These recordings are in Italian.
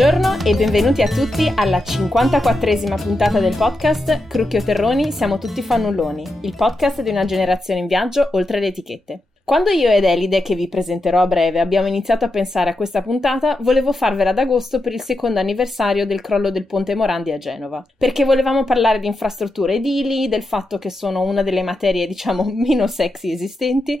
Buongiorno e benvenuti a tutti alla 54esima puntata del podcast Crucchio Terroni Siamo tutti fannulloni, il podcast di una generazione in viaggio oltre le etichette. Quando io ed Elide, che vi presenterò a breve, abbiamo iniziato a pensare a questa puntata, volevo farvela ad agosto per il secondo anniversario del crollo del ponte Morandi a Genova, perché volevamo parlare di infrastrutture edili, del fatto che sono una delle materie, diciamo, meno sexy esistenti,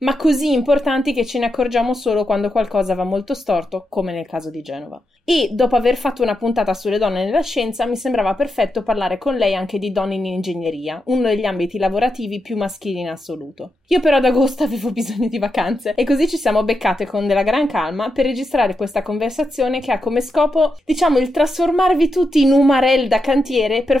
ma così importanti che ce ne accorgiamo solo quando qualcosa va molto storto, come nel caso di Genova. E dopo aver fatto una puntata sulle donne nella scienza, mi sembrava perfetto parlare con lei anche di donne in ingegneria, uno degli ambiti lavorativi più maschili in assoluto. Io però ad agosto avevo bisogno di vacanze e così ci siamo beccate con della gran calma per registrare questa conversazione che ha come scopo, diciamo, il trasformarvi tutti in umarell da cantiere per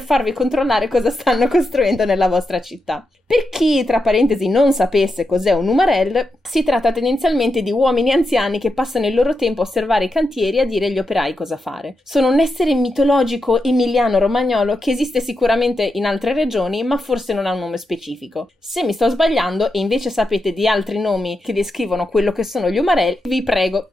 farvi controllare cosa stanno costruendo nella vostra città. Per chi, tra parentesi, non sapesse cos'è un umarell, si tratta tendenzialmente di uomini anziani che passano il loro tempo a osservare i cantieri e a dire agli operai cosa fare. Sono un essere mitologico emiliano-romagnolo che esiste sicuramente in altre regioni, ma forse non ha un nome specifico. Se mi sto sbagliando invece sapete di altri nomi che descrivono quello che sono gli umarell, vi prego,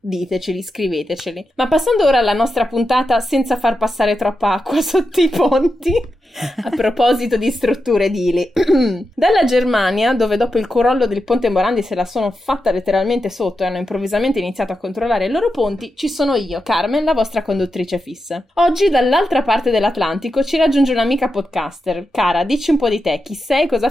diteceli, scriveteceli. Ma passando ora alla nostra puntata senza far passare troppa acqua sotto i ponti. A proposito di strutture edili, dalla Germania, dove dopo il crollo del ponte Morandi se la sono fatta letteralmente sotto e hanno improvvisamente iniziato a controllare i loro ponti, ci sono io, Carmen, la vostra conduttrice fissa. Oggi, dall'altra parte dell'Atlantico, ci raggiunge un'amica podcaster. Cara, dici un po' di te, chi sei, cosa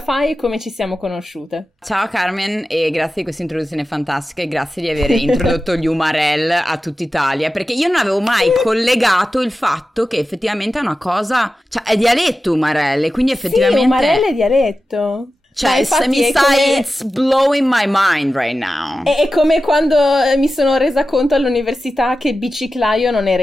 fai e come ci siamo conosciute. Ciao Carmen e grazie di questa introduzione fantastica e grazie di aver introdotto gli Umarell a tutta Italia, perché io non avevo mai collegato il fatto che effettivamente è una cosa, cioè è dialetto dialetto umarelle, quindi effettivamente... Sì, umarelle è dialetto. Cioè, se mi stai, come... it's blowing my mind right now. È, è, come quando eh, mi sono resa conto all'università che biciclaio non era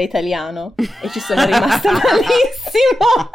italiano e ci sono rimasta malissimo.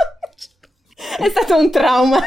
è stato un trauma,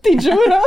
ti giuro.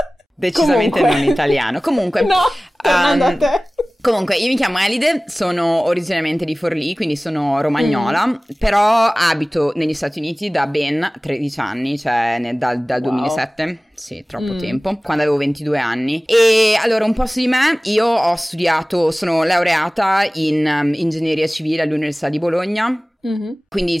Decisamente Comunque. non italiano. Comunque, no, tornando um, a te. Comunque, io mi chiamo Elide, sono originariamente di Forlì, quindi sono romagnola, mm. però abito negli Stati Uniti da ben 13 anni, cioè ne, dal, dal wow. 2007. Sì, troppo mm. tempo, quando avevo 22 anni. E allora, un po' su di me, io ho studiato, sono laureata in um, ingegneria civile all'Università di Bologna Mm-hmm. Quindi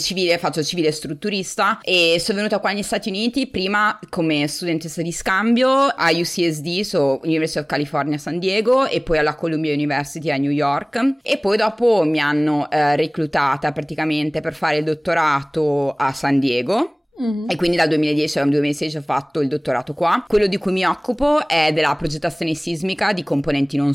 civile, faccio civile strutturista e sono venuta qua negli Stati Uniti prima come studentessa di scambio a UCSD, so University of California San Diego e poi alla Columbia University a New York e poi dopo mi hanno eh, reclutata praticamente per fare il dottorato a San Diego Mm-hmm. E quindi dal 2010 al 2016 ho fatto il dottorato qua. Quello di cui mi occupo è della progettazione sismica di componenti non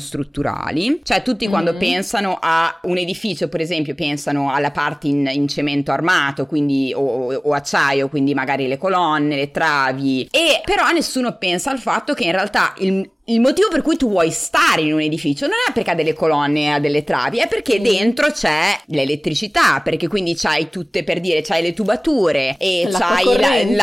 strutturali. Cioè tutti mm-hmm. quando pensano a un edificio, per esempio, pensano alla parte in, in cemento armato, quindi o, o, acciaio, quindi magari le colonne, le travi. E però nessuno pensa al fatto che in realtà il, il motivo per cui tu vuoi stare in un edificio non è perché ha delle colonne e ha delle travi, è perché mm. dentro c'è l'elettricità, perché quindi c'hai tutte per dire, c'hai le tubature e l'acqua c'hai corrente. La,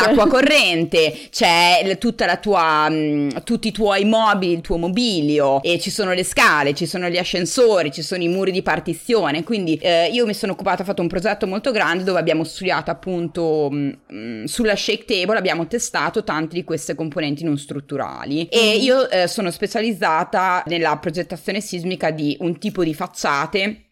l'acqua corrente, c'è tutta la tua, mh, mm, tutti i tuoi mobili, il tuo mobilio e ci sono le scale, ci sono gli ascensori, ci sono i muri di partizione, quindi eh, io mi sono occupata, ho fatto un progetto molto grande dove abbiamo studiato appunto mh, mm, sulla shake table, abbiamo testato tante di queste componenti non strutturali e io eh, sono specializzata nella progettazione sismica di un tipo di facciate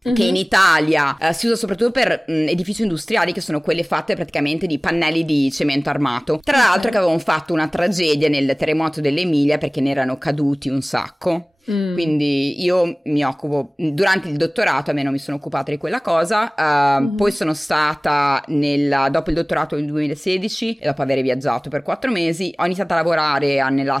che in mhm. Italia uh, si usa soprattutto per mh, edifici industriali che sono quelle fatte praticamente di pannelli di cemento armato. Tra l'altro che avevano fatto una tragedia nel terremoto dell'Emilia perché ne erano caduti un sacco. Mm. Quindi io mi occupo, durante il dottorato almeno mi sono occupata di quella cosa, uh, mm. poi sono stata nel, dopo il dottorato nel 2016 e dopo aver viaggiato per quattro mesi ho iniziato a lavorare nella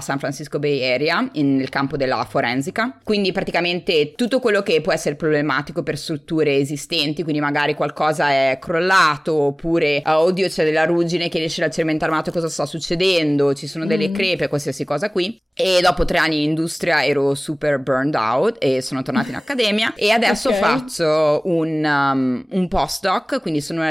San Francisco Bay Area in, nel campo della forensica, quindi praticamente tutto quello che può essere problematico per strutture esistenti, quindi magari qualcosa è crollato oppure uh, oddio c'è della ruggine che esce dal cemento armato cosa sta succedendo, ci sono delle mm. crepe, qualsiasi cosa qui e dopo tre anni in industria ero super burned out e sono tornata in accademia e adesso okay. faccio un, um, un postdoc, quindi sono una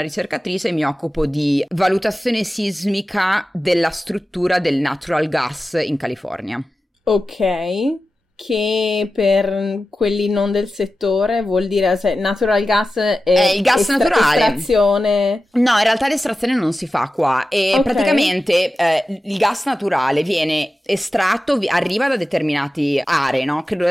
ricercatrice e mi occupo di valutazione sismica della struttura del natural gas in California. Ok che per quelli non del settore vuol dire cioè, natural gas è, è il gas estra- naturale. Estrazione. No, in realtà l'estrazione non si fa qua e okay. praticamente eh, il gas naturale viene estratto arriva da determinate aree, no? Credo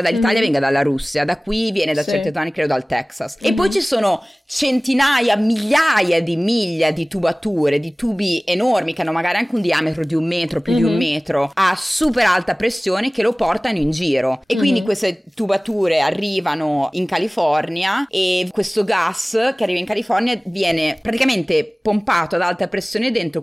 dall'Italia mm-hmm. venga dalla Russia, da qui viene da sì. certe zone, credo dal Texas. Mm-hmm. E poi ci sono centinaia, migliaia di miglia di tubature, di tubi enormi che hanno magari anche un diametro di un metro, più mm-hmm. di un mhm. metro, a super alta pressione che lo portano in giro. E quindi queste tubature arrivano in California e questo gas che arriva in California viene praticamente pompato ad alta pressione dentro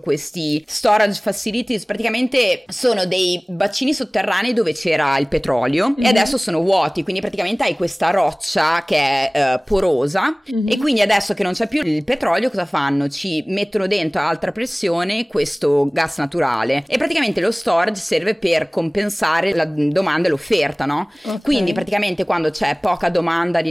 questi storage facilities, praticamente sono dei bacini sotterranei dove c'era il petrolio mm-hmm. e adesso sono vuoti, quindi praticamente hai questa roccia che è uh, porosa mm-hmm. e quindi adesso che non c'è più il petrolio cosa fanno? Ci mettono dentro a alta pressione questo gas naturale e praticamente lo storage serve per compensare la domanda e l'offerta, no? Okay. Quindi praticamente quando c'è poca domanda di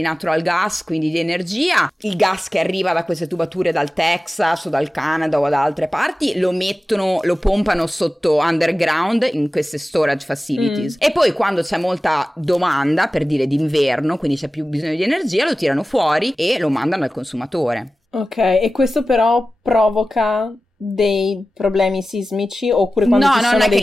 natural gas, quindi di energia, il gas che arriva da queste tubature dal Texas o dal Canada o da altre parti lo mettono, lo pompano sotto underground in queste storage facilities. Mm. E poi quando c'è molta domanda, per dire d'inverno, quindi c'è più bisogno di energia, lo tirano fuori e lo mandano al consumatore. Ok, e questo però provoca dei problemi sismici oppure quando no, ci sono dei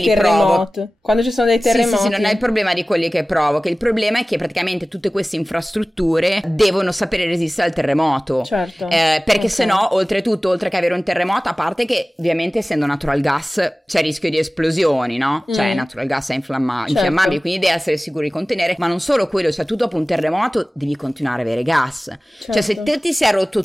terremoti quando ci sono dei terremoti sì, sì, sì, non è il problema di quelli che provoca il problema è che praticamente tutte queste infrastrutture devono sapere resistere al terremoto certo eh, perché okay. se no oltretutto oltre che avere un terremoto a parte che ovviamente essendo natural gas c'è rischio di esplosioni no? Cioè, mm. natural gas è inflamma- certo. infiammabile quindi devi essere sicuro di contenere ma non solo quello cioè tu dopo un terremoto devi continuare a avere gas certo. cioè se certo. te ti si è rotto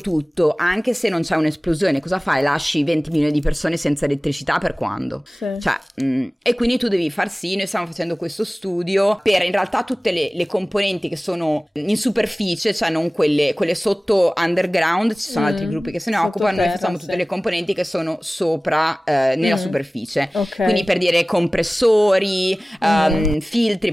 tutto anche se non c'è un'esplosione cosa fai? lasci 20 milioni di persone senza elettricità per quando? Sì. Cioè, mh, mm, e quindi tu devi far sì, noi stiamo facendo questo studio per in realtà tutte le, le componenti che sono in superficie, cioè non quelle, quelle sotto underground, ci sono mm, altri gruppi che se ne occupano, noi facciamo tutte sì. le componenti che sono sopra eh, nella mm. superficie. Okay. Quindi per dire compressori, um, filtri,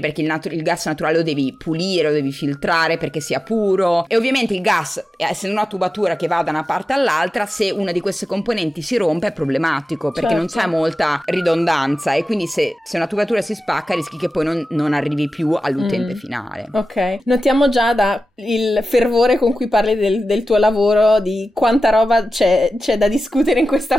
perché il, natu- il gas naturale lo devi pulire, lo devi filtrare perché sia puro. E ovviamente il gas, essendo una tubatura che va da una parte all'altra, se una di queste componenti si rompe è problematico perché certo. non c'è molta ridondanza e quindi se, se, una tubatura si spacca rischi che poi non, non arrivi più all'utente mm. finale. Ok, notiamo già da il fervore con cui parli del, del tuo lavoro, di quanta roba c'è, c'è, da discutere in questa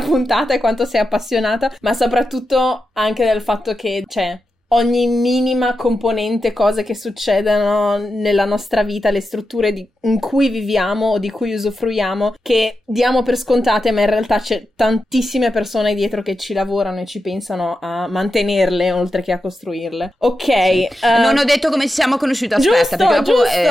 puntata e quanto sei appassionata, ma soprattutto anche del fatto che c'è ogni minima componente, cose che succedono nella nostra vita, le strutture di, in cui viviamo o di cui usufruiamo, che diamo per scontate, ma in realtà c'è tantissime persone dietro che ci lavorano e ci pensano a mantenerle oltre che a costruirle. Ok. Sì. Uh, non ho detto come ci siamo conosciute, aspetta, giusto, perché dopo eh,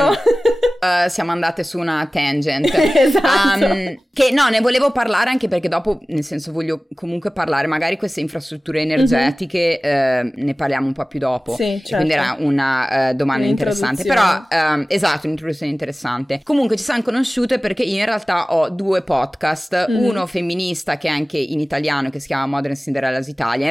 uh, siamo andate su una tangent. esatto. Um, che no, ne volevo parlare anche perché dopo, nel senso, voglio comunque parlare, magari queste infrastrutture energetiche, mm-hmm. uh, ne parliamo un po' più dopo. Sì, certo. Quindi era una uh, domanda interessante. Però, um, esatto, un'introduzione interessante. Comunque ci siamo conosciute perché io in realtà ho due podcast, mm. uno femminista che è anche in italiano, che si chiama Modern Cinderella's Italia. In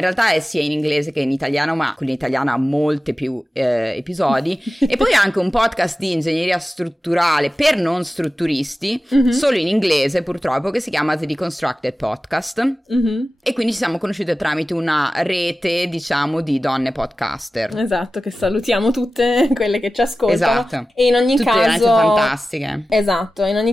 realtà è sia in inglese che in italiano, ma quello in italiano ha molti più eh, episodi. e poi anche un podcast di ingegneria strutturale per non strutturisti, mm-hmm. solo in inglese purtroppo, che si chiama The Deconstructed Podcast. Mm-hmm. E quindi ci siamo conosciute tramite una rete, diciamo, di donne podcast podcaster. Esatto, che salutiamo tutte quelle che ci ascoltano. Esatto. E in ogni tutte caso... fantastiche. Esatto, in ogni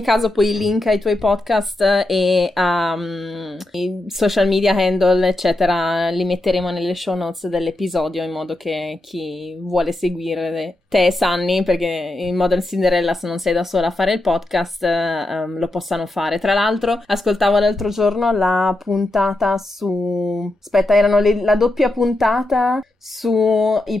caso poi link ai tuoi podcast e um, i social media handle, eccetera, li metteremo nelle show notes dell'episodio in modo che chi vuole seguire te, Sunny, perché in Modern Cinderella se non sei da sola a fare il podcast um, lo possano fare. Tra l'altro, ascoltavo l'altro giorno la puntata su... Aspetta, erano le... la doppia puntata sui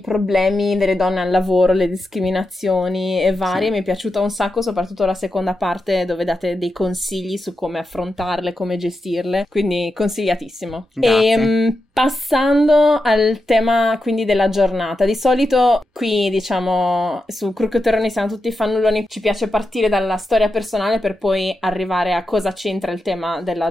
problemi delle donne al lavoro, le discriminazioni e varie. Sì. Mi è piaciuta un sacco, soprattutto la seconda parte dove date dei consigli su come affrontarle, come gestirle. Quindi consigliatissimo. Grazie. E um, passando al tema quindi della giornata, di solito qui diciamo su Crucchio Terroni siamo tutti fannulloni, ci piace partire dalla storia personale per poi arrivare a cosa c'entra il tema della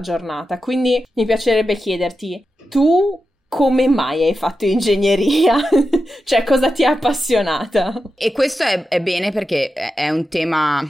giornata. Quindi mi piacerebbe chiederti, tu come mai hai fatto ingegneria? cioè, cosa ti ha appassionata? E questo è, è bene perché è un tema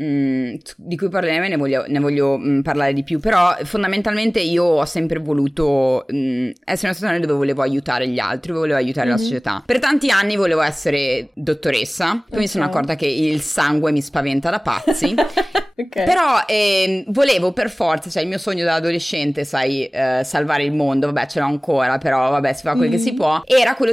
Mm, di cui parleremo e ne voglio, ne voglio mm, parlare di più, però fondamentalmente io ho sempre voluto mm, essere una situazione dove volevo aiutare gli altri, volevo aiutare mm-hmm. la mhm. società. Per tanti anni volevo essere dottoressa, poi okay. mi sono accorta che il sangue mi spaventa da pazzi okay. Però eh, volevo per forza, cioè il mio sogno da adolescente, sai, eh, salvare il mondo, vabbè ce l'ho ancora, però vabbè si fa quel mm. che si può, era quello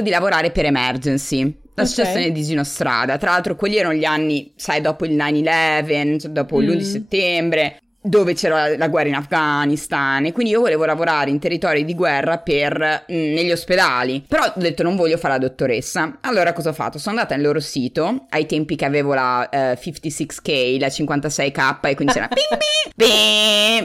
di lavorare per Emergency l'associazione okay. di Gino Strada. Tra l'altro, quelli erano gli anni, sai, dopo il 9-11, dopo mm. l'11 settembre dove c'era la guerra in Afghanistan e quindi io volevo lavorare in territori di guerra per, mh, negli ospedali però ho detto non voglio fare la dottoressa allora cosa ho fatto? sono andata nel loro sito ai tempi che avevo la eh, 56k la 56k e quindi c'era bing bing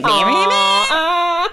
bing bing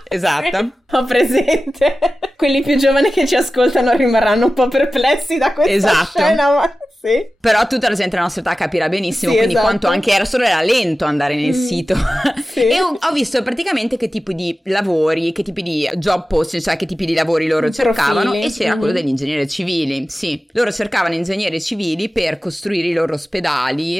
esatto ho presente quelli più giovani che ci ascoltano rimarranno un po' perplessi da questa esatto. scena ma sì. Però tutta la gente della nostra età capirà benissimo, sì, quindi esatto. quanto anche era solo era lento andare nel mm. sito. Sì. e ho, ho, visto praticamente che tipi di lavori, che tipi di job post, cioè che tipi di lavori loro Profili. cercavano e c'era mm. quello degli ingegneri civili. Sì, loro cercavano ingegneri civili per costruire i loro ospedali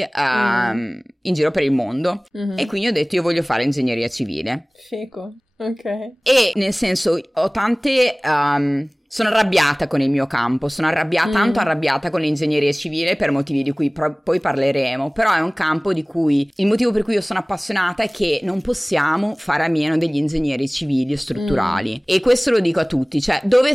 uh, mm. in giro per il mondo. Mm-hmm. E quindi ho detto io voglio fare ingegneria civile. Fico. Ok. E nel senso ho tante um, sono arrabbiata con il mio campo, sono arrabbiata, mm. tanto arrabbiata con l'ingegneria civile per motivi di cui pro- poi parleremo, però è un campo di cui il motivo per cui io sono appassionata è che non possiamo fare a meno degli ingegneri civili e strutturali. Mm. E questo lo dico a tutti, cioè dove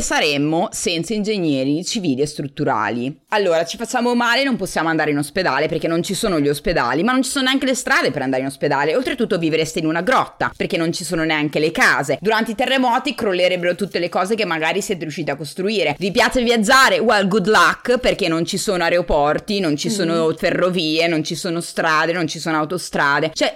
saremmo senza ingegneri civili e strutturali? Allora, ci facciamo male, non possiamo andare in ospedale perché non ci sono gli ospedali, ma non ci sono neanche le strade per andare in ospedale. Oltretutto vivreste in una grotta perché non ci sono neanche le case. Durante i terremoti crollerebbero tutte le cose che magari siete riusciti riusciti a costruire. Vi piace viaggiare? Well, good luck perché non ci sono aeroporti, non ci sono mm. ferrovie, non ci sono strade, non ci sono autostrade. Cioè,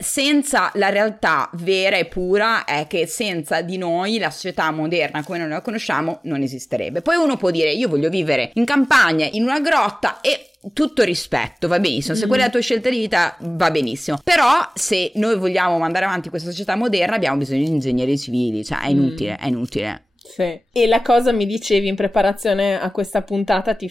senza la realtà vera e pura è che senza di noi la società moderna come noi la conosciamo non esisterebbe. Poi uno può dire io voglio vivere in campagna, in una grotta e tutto rispetto, va benissimo, se mm quella è la tua scelta di vita va benissimo, però se noi vogliamo mandare avanti questa società moderna abbiamo bisogno di ingegneri civili, cioè è inutile, mm. è inutile. Sì. E la cosa mi dicevi in preparazione a questa puntata ti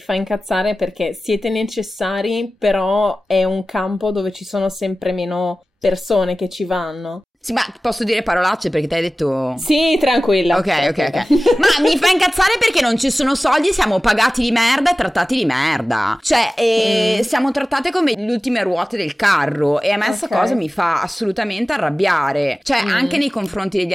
fa incazzare perché siete necessari, però è un campo dove ci sono sempre meno persone che ci vanno. Sì, ma posso dire parolacce perché ti hai detto. Sì, tranquilla. Ok, ok, ok. ma mi fa incazzare perché non ci sono soldi, siamo pagati di merda e trattati di merda. Cioè, eh, mm. siamo trattate come le ultime ruote del carro. E a me questa okay. cosa mi fa assolutamente arrabbiare. Cioè, mm. anche nei confronti degli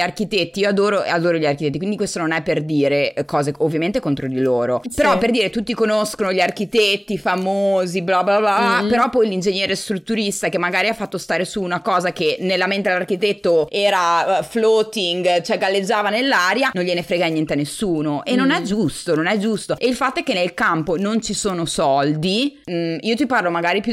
architetti, io adoro, adoro, gli architetti, quindi questo non è per dire cose ovviamente contro di loro. Sì. Però per dire, tutti conoscono gli architetti famosi, bla bla bla. Mm. Però poi l'ingegnere strutturista che magari ha fatto stare su una cosa che nella mente dell'architetto oggetto era uh, floating, cioè galleggiava nell'aria, non gliene frega niente a nessuno. E mm. non è mm. giusto, non è giusto. E il fatto è che nel campo non ci sono soldi. Mm, io ti parlo magari più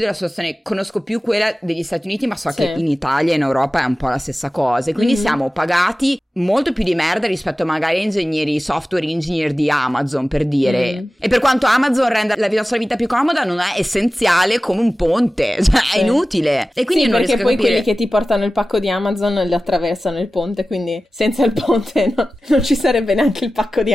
della situazione, conosco più quella degli Stati Uniti, ma so sì. che in Italia e in Europa è un po' la stessa cosa. Quindi mm. siamo pagati molto più di merda rispetto magari a ingegneri, software engineer di Amazon, per dire. Mm. E per quanto Amazon renda la nostra vita più comoda, non è essenziale come un ponte, cioè sì. è inutile. E quindi sì, non perché poi quelli che ti portano il pacco di Amazon le attraversano il ponte, quindi senza il ponte no, non ci sarebbe neanche il pacco di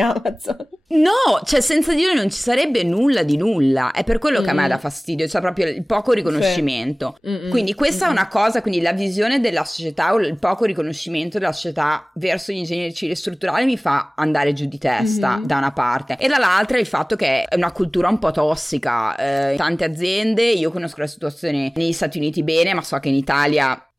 Amazon. No, cioè senza di noi non ci sarebbe nulla di nulla. È per quello mm. che a me mm. dà fastidio, cioè proprio il poco riconoscimento. Sì. Quindi questa è una cosa, quindi la visione della società o il poco riconoscimento della società verso gli ingegneri civili strutturali mi fa andare giù di testa mm-hmm. da una parte. E dall'altra il fatto che è una cultura un po' tossica. Eh, tante aziende, io conosco la situazione negli Stati Uniti bene, ma so che in Italia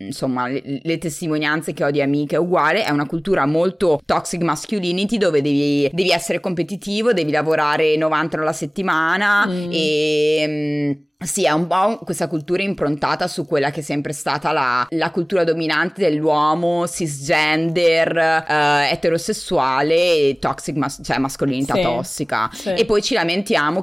insomma le, le, testimonianze che ho di amiche è uguale, è una cultura molto toxic masculinity dove devi, devi essere competitivo, devi lavorare 90 ore alla settimana mm. e... Sì, è un po' questa cultura improntata su quella che è sempre stata la, la cultura dominante dell'uomo cisgender, uh, eterosessuale e toxic, mas- cioè mascolinità sì, tossica. Sì. E poi ci lamentiamo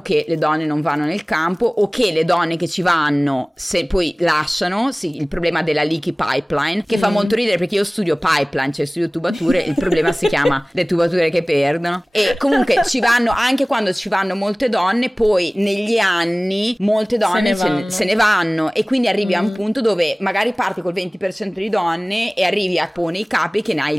che le donne non vanno nel campo o che le donne che ci vanno, se poi lasciano, sì, il problema della leaky pipeline, che mm. fa molto ridere perché io studio pipeline, cioè studio tubature, il problema si chiama le tubature che perdono. E comunque ci vanno, anche quando ci vanno molte donne, poi negli anni molte donne donne se ne, se ne, vanno e quindi arrivi mm. a un mm. punto dove magari parti col 20% di donne e arrivi a pone i capi che ne hai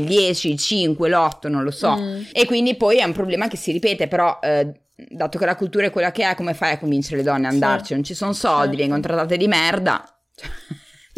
il 10, il 5, l'8, non lo so. Mm. E quindi poi è un problema che si ripete, però... Eh, dato che la cultura è quella che è, come fai a convincere le donne ad andarci? Sì. Non ci sono soldi, sì. vengono trattate di merda.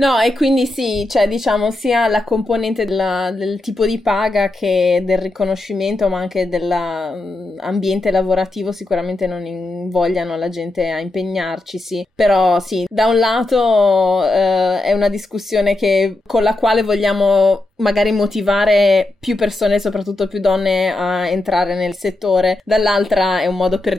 No, e quindi sì, cioè diciamo sia la componente della, del tipo di paga che del riconoscimento, ma anche dell'ambiente mm, lavorativo sicuramente non invogliano la gente a impegnarci, sì. Però sì, da un lato eh, è una discussione che, con la quale vogliamo magari motivare più persone, soprattutto più donne, a entrare nel settore, dall'altra è un modo per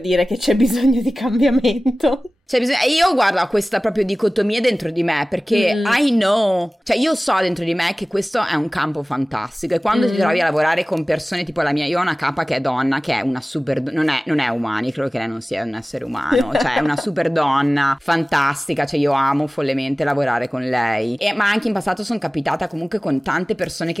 dire che c'è bisogno di cambiamento. Cioè, bisogna... io guardo questa proprio dicotomia dentro di me perché mm. I know, cioè io so dentro di me che questo è un campo fantastico. E quando mm. ti trovi a lavorare con persone tipo la mia, io ho una capa che è donna, che è una super, non è, non è umana, credo che lei non sia un essere umano, cioè è una super donna, fantastica, cioè io amo follemente lavorare con lei, e, ma anche in passato sono capitata comunque con tante persone che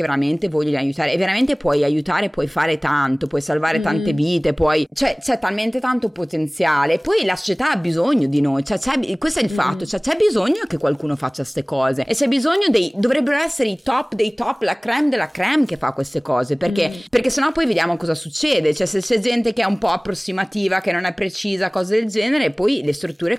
veramente vogliono aiutare. E veramente puoi aiutare, puoi fare tanto, puoi salvare mm. tante vite, puoi, cioè c'è talmente tanto potenziale, poi la società ha bisogno di noi, cioè, questo è il fatto, cioè, c'è bisogno che qualcuno faccia queste cose e c'è bisogno dei, dovrebbero essere i top dei top, la creme della creme che fa queste cose, perché, mm. perché sennò poi vediamo cosa succede, cioè se c'è gente che è un po' approssimativa, che non è precisa, cose del genere, poi le strutture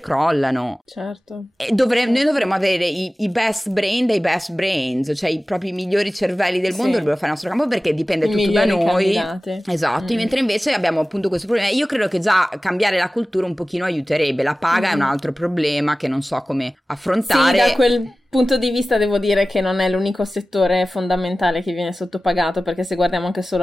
crollano. Certo. E dovre- noi dovremmo avere i, i, best brain dei best brains, cioè i propri migliori cervelli del mondo sì. dovrebbero fare il nostro campo perché dipende I tutto da noi. Candidate. Esatto, mm. mentre invece abbiamo appunto questo problema. Io credo che già cambiare la cultura un pochino aiuterebbe, la paga mm. è un altro problema che non so come affrontare. Sì, da quel punto di vista devo dire che non è l'unico settore fondamentale che viene sottopagato, perché se guardiamo anche solo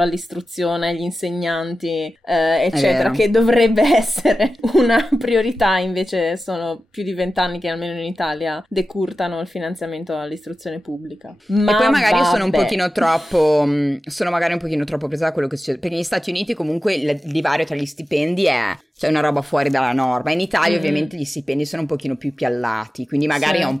all'istruzione, agli insegnanti, eh, eccetera, che dovrebbe essere una priorità, invece sono più di vent'anni che almeno in Italia decurtano il finanziamento all'istruzione pubblica. Ma e poi magari vabbè. sono un pochino troppo, mm, sono magari un pochino troppo presa da quello che succede, perché negli Stati Uniti comunque il divario tra gli stipendi è cioè una roba fuori dalla norma. In Italia mm. ovviamente gli stipendi sono un pochino più piallati, quindi magari sì. è un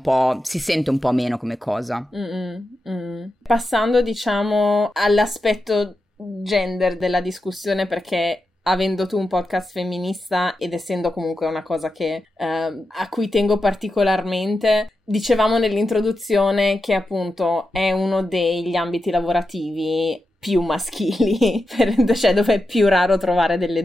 po', si sente un po' meno come cosa. Mm-mm. Passando diciamo all'aspetto gender della discussione perché avendo tu un podcast femminista ed essendo comunque una cosa che, eh, a cui tengo particolarmente, dicevamo nell'introduzione che appunto è uno degli ambiti lavorativi più maschili, cioè dove è più raro trovare delle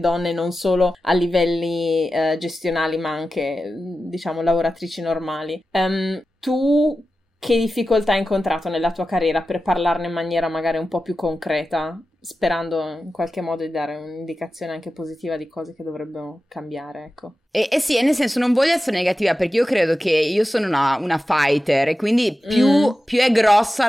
donne non solo a livelli eh, gestionali ma anche diciamo lavoratrici normali. Um, tu che difficoltà hai incontrato nella tua carriera per parlarne in maniera magari un po' più concreta sperando in qualche modo di dare un'indicazione anche positiva di cose che dovrebbero cambiare, ecco. E, e sì, nel senso non voglio essere negativa perché io credo che io sono una, una fighter e quindi più, mm. più, è grossa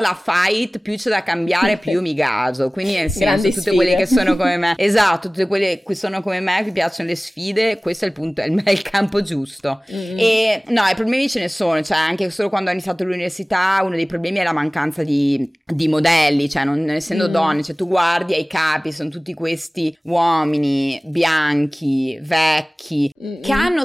la fight, più c'è da cambiare, più io mi gaso. Quindi nel senso Grandi tutte sfide. quelle che sono come me, esatto, tutte quelle che sono come me, che piacciono le sfide, questo è il punto, è il, è il campo giusto. Mm. E no, i problemi ce ne sono, cioè anche solo quando ho iniziato l'università uno dei problemi è la mancanza di, di modelli, cioè non, non essendo mm. donne, cioè tu guardi guardi ai capi sono tutti questi uomini bianchi, vecchi, mm-hmm. che hanno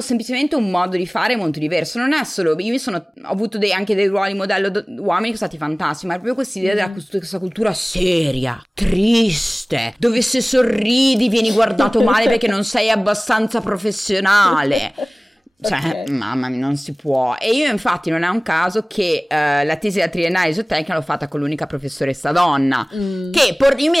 semplicemente un modo di fare molto diverso. Non è solo, io sono, ho avuto dei, anche dei ruoli modello do, uomini che sono stati fantastici, ma è proprio questa idea mm-hmm. della questa cultura seria, triste, dove se sorridi vieni guardato male perché non sei abbastanza professionale. Cioè, okay. mamma mia, non si può. E io, infatti, non è un caso che uh, la tesi da triennale zootecnica l'ho fatta con l'unica professoressa donna. Mm. Che por- io mi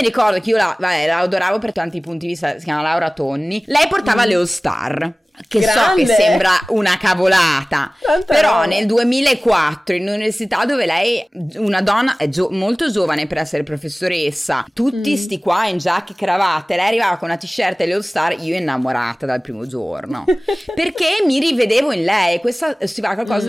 ricordo che io la, vabbè, la adoravo per tanti punti di vista. Si chiama Laura Tonni. Lei portava mm. le All Star. Che Grande. so che sembra una cavolata, Tanta però roba. nel 2004 in università dove lei, una donna gio- molto giovane per essere professoressa, tutti mm. sti qua in giacche e cravatte, lei arrivava con una t-shirt e le all star, io innamorata dal primo giorno, perché mi rivedevo in lei, questa si va qualcosa mm.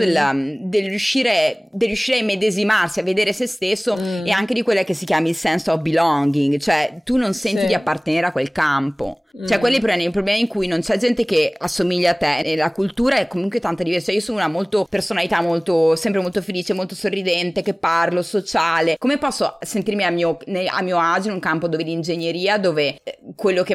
del, del, riuscire, del, riuscire, a immedesimarsi, a vedere se stesso mm. e anche di quella che si chiama il sense of belonging, cioè tu non senti sì. di appartenere a quel campo. Cioè, mm. quelli problemi, i problemi in cui non c'è gente che assomiglia a te e la cultura è comunque tanta diversa. Io sono una molto personalità molto, sempre molto felice, molto sorridente, che parlo, sociale. Come posso sentirmi a mio, a mio agio in un campo dove l'ingegneria, dove eh, quello che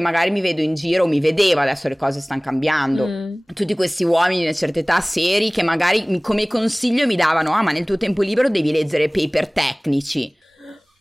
magari mi vedo in giro, mi vedeva, adesso le cose stanno cambiando. Mm. Tutti questi uomini di una certa età seri che magari come consiglio mi davano, ah ma nel tuo tempo libero devi leggere paper tecnici.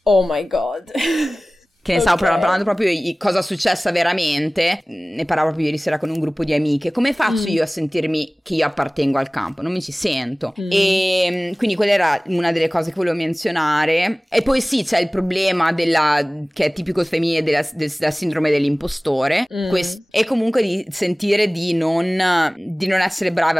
Oh my god. che ne okay. stavo parlando proprio di cosa è successa veramente, ne parlavo proprio ieri sera con un gruppo di amiche, come faccio mm. io a sentirmi che io appartengo al campo? Non mi ci sento. Mm. E mm, quindi quella era una delle cose che volevo menzionare. E poi sì, c'è il problema della, che è tipico femminile della, del, della sindrome dell'impostore, mm. Quest, e comunque di sentire di non, di non essere brave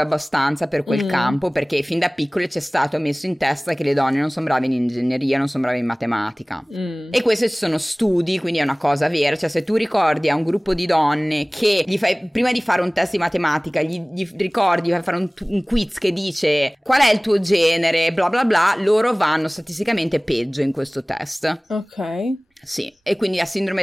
abbastanza per quel mm. campo, perché fin da piccole c'è stato messo in testa che le donne non sono brave in ingegneria, non sono brave in matematica. Mm. E questi sono studi studi, quindi è una cosa vera, cioè se tu ricordi a un gruppo di donne che gli fai, prima di fare un test di matematica, gli, gli ricordi, fai fare un, un, quiz che dice qual è il tuo genere, bla bla bla, loro vanno statisticamente peggio in questo test. Ok. Sì, e quindi la sindrome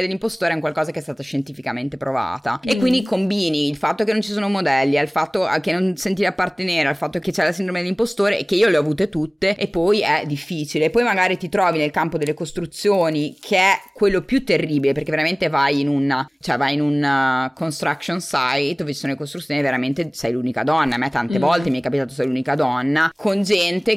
dell'impostore è un qualcosa che è stata scientificamente provata. Mm. E quindi combini il fatto che non ci sono modelli, al fatto che non senti di appartenere, al fatto che c'è la sindrome dell'impostore e che io le ho avute tutte e poi è difficile. Poi magari ti trovi nel campo delle costruzioni che è quello più terribile perché veramente vai in una, cioè vai in un uh, construction site dove ci sono le costruzioni e veramente sei l'unica donna. A me tante mm. volte mi è capitato sei l'unica donna con gente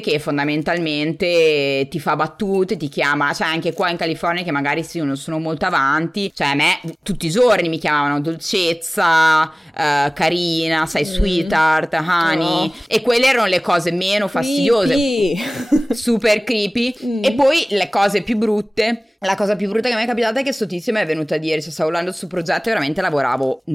che fondamentalmente ti fa battute, ti chiama, cioè anche qua in California che magari sì, non sono molto avanti, cioè a me tutti i giorni mi chiamavano dolcezza, uh, carina, sai, mm. sweetheart, honey, oh. e quelle erano le cose meno fastidiose, creepy. super creepy, mm. e poi le cose più brutte la cosa più brutta che mi è capitata è che sto tizio mi è venuto a dire, cioè stavo lavorando su progetto e veramente lavoravo un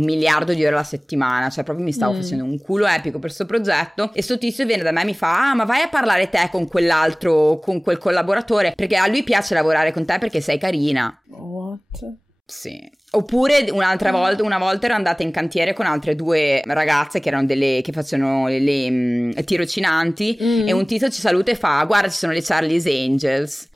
miliardo di ore alla settimana, cioè proprio mi stavo mm. facendo un culo epico per questo progetto e sto tizio viene da me e mi fa, ah ma vai a parlare te con quell'altro, con quel collaboratore, perché a lui piace lavorare con te perché sei carina. What? Sì. Oppure un'altra volta, una volta ero andata in cantiere con altre due ragazze che erano delle che facevano le, le mm, tirocinanti mm. e un tizio ci saluta e fa guarda ci sono le Charlie's Angels.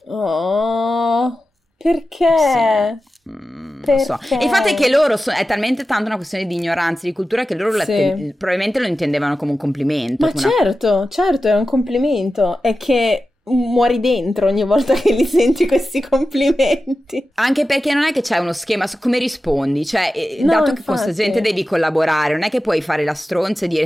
Oh. Perché? Sì. Mm, Perché? So. il fatto è che loro so, è talmente tanto una questione di ignoranza di cultura che loro sì. te- probabilmente lo intendevano come un complimento. Ma una... certo, certo, è un complimento. È che muori dentro ogni volta che li senti questi complimenti. Anche perché non è che c'è uno schema su come rispondi, cioè eh, no, dato infatti. che con questa gente devi collaborare, non è che puoi fare la stronza e dire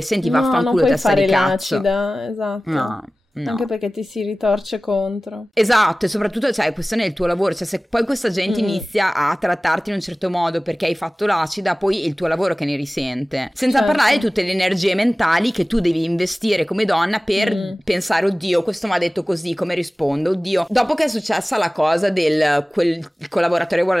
senti no, vaffanculo testa di cazzo. L'acida, esatto. No. No. Anche perché ti si ritorce contro. Esatto, e soprattutto, cioè, questione del tuo lavoro, cioè se poi questa gente mm. inizia a trattarti in un certo modo perché hai fatto l'acida, poi è il tuo lavoro che ne risente. Senza certo. parlare di tutte le energie mentali che tu devi investire come donna per mm. pensare, oddio, questo mi ha detto così, come rispondo, oddio. Dopo che è successa la cosa del quel collaboratore vuole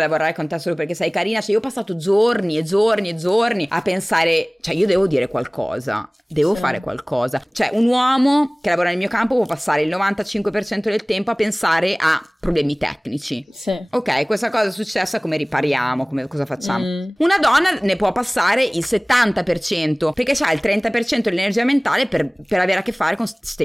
lavorare con te solo perché sei carina, cioè io ho passato giorni e giorni e giorni a pensare, cioè io devo dire qualcosa, devo sì. fare qualcosa. Cioè un uomo che lavora nel mio campo può passare il 95% del tempo a pensare a problemi tecnici. Sì. Ok, questa cosa è successa, come ripariamo, come, cosa facciamo? Mm. Una donna ne può passare il 70% perché ha il 30% dell'energia mentale per, per avere a che fare con queste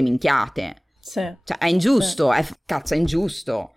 minchiate. Sì. Cioè, è ingiusto, sì. è, cazzo, è ingiusto.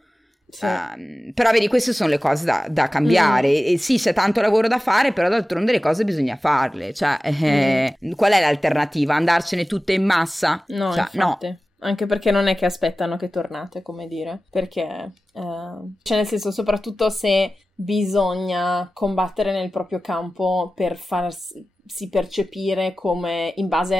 Sì. Uh, però vedi, queste sono le cose da, da cambiare. Mm. E sì, c'è tanto lavoro da fare, però d'altronde le cose bisogna farle. Cioè, eh, mm. qual è l'alternativa? Andarcene tutte in massa? No, cioè, no. Anche perché non è che aspettano che tornate, come dire, perché, uh, cioè nel senso, soprattutto se bisogna combattere nel proprio campo per farsi percepire come in base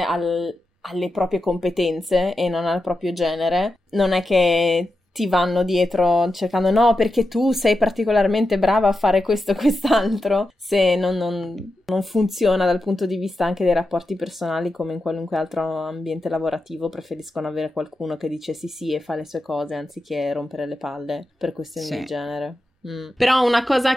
al, alle proprie competenze e non al proprio genere, non è che ti vanno dietro cercando no perché tu sei particolarmente brava a fare questo o quest'altro se non, non, non, funziona dal punto di vista anche dei rapporti personali come in qualunque altro ambiente lavorativo preferiscono avere qualcuno che dice sì sì e fa le sue cose anziché rompere le palle per questioni sì. del genere Mm. Però una cosa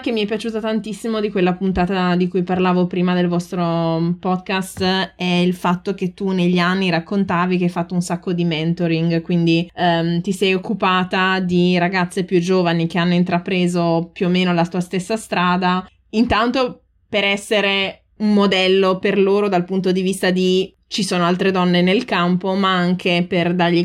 che mi è piaciuta tantissimo di quella puntata di cui parlavo prima del vostro podcast è il fatto che tu negli anni raccontavi che hai fatto un sacco di mentoring, quindi um, ti sei occupata di ragazze più giovani che hanno intrapreso più o meno la tua stessa strada, intanto per essere un modello per loro dal punto di vista di ci sono altre donne nel campo, ma anche per dargli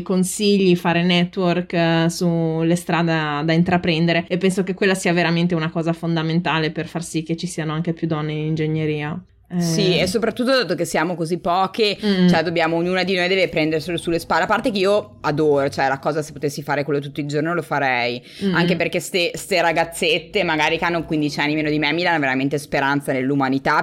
consigli, fare network uh, sulle strade da intraprendere e penso che quella sia veramente una cosa fondamentale per far sì che ci siano anche più donne in ingegneria. Sì, eh. e soprattutto dato che siamo così poche, mm. cioè dobbiamo, ognuna di noi deve prenderselo sulle spalle. A parte che io adoro, cioè la cosa se potessi fare quello tutto il giorno lo farei. Mm. Anche perché ste, ste, ragazzette, magari che hanno 15 anni meno di me, mi danno veramente speranza nell'umanità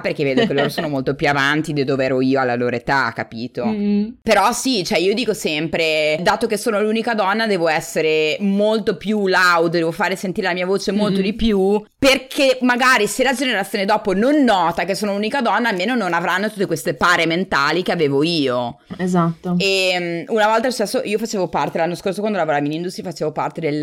perché vedo che loro sono molto più avanti di dove ero io alla loro età, capito? Mm. Però sì, cioè io dico sempre, dato che sono l'unica donna, devo essere molto più loud, devo fare sentire la mia voce molto mm. di più perché magari se la generazione dopo non nota che sono l'unica donna, almeno non avranno tutte queste pare mentali che avevo io. Esatto. E um, una volta successo, io facevo parte, l'anno scorso quando lavoravo in industria, facevo parte del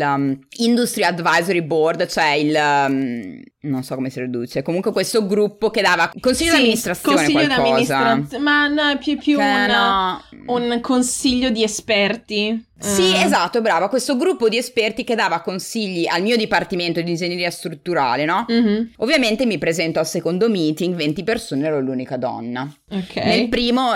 um, Industry Advisory Board, cioè il... Um, non so come si riduce, comunque questo gruppo che dava consiglio sì, d'amministrazione consiglio qualcosa. d'amministrazione, ma no, più, più una, no. un consiglio di esperti. Sì, mm. esatto, brava. Questo gruppo di esperti che dava consigli al mio dipartimento di ingegneria strutturale, no? Mm-hmm. Ovviamente mi presento al secondo meeting, 20 persone, ero l'unica donna. Ok. Nel primo,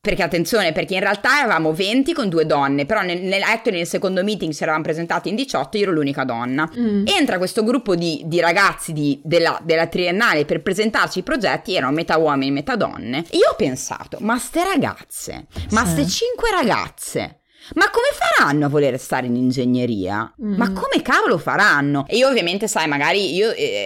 perché attenzione, perché in realtà eravamo 20 con due donne, però nel, nel, nel secondo meeting ci eravamo presentati in 18, io ero l'unica donna. Mm. Entra questo gruppo di, di ragazzi di, della, della, triennale per presentarci i progetti, erano metà uomini, metà donne. E io ho pensato, ma ste ragazze, ma sì. ste cinque ragazze ma come faranno a voler stare in ingegneria? Mm. Ma come cavolo faranno? E io ovviamente, sai, magari io eh,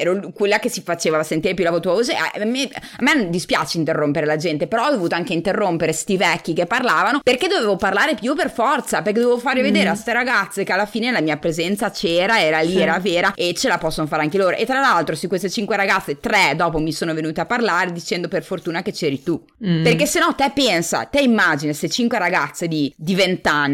ero quella che si faceva sentire più la voce. A me, a me dispiace interrompere la gente, però ho dovuto anche interrompere sti vecchi che parlavano perché dovevo parlare più per forza, perché dovevo fare mm. vedere a ste ragazze che alla fine la mia presenza c'era, era lì, sì. era vera e ce la possono fare anche loro. E tra l'altro, su queste cinque ragazze, tre dopo mi sono venute a parlare dicendo per fortuna che c'eri tu. Mm. Perché se no te pensa, te immagina se cinque ragazze di, di 20 anni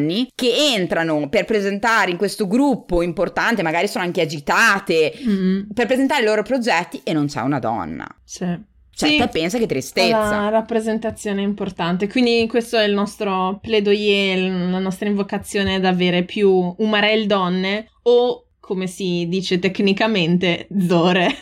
anni che entrano per presentare in questo gruppo importante, magari sono anche agitate, mm-hmm. per presentare i loro progetti e non c'è una donna. Sì. Cioè, sì, pensa che tristezza. La rappresentazione è importante. Quindi, questo è il nostro plaidoyer, la nostra invocazione ad avere più umarel donne o come si dice tecnicamente, Zore.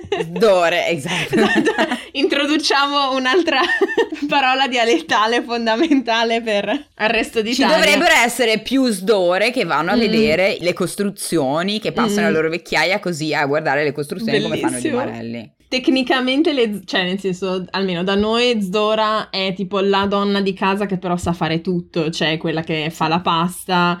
Zore, esatto. esatto. Introduciamo un'altra parola dialettale fondamentale per il resto d'Italia. Ci dovrebbero essere più Sdore che vanno a mm. vedere le costruzioni, che passano mm. la loro vecchiaia così a guardare le costruzioni Bellissimo. come fanno gli umarelli. Tecnicamente, le, cioè nel senso, almeno da noi Zdora è tipo la donna di casa che però sa fare tutto, cioè quella che fa la pasta,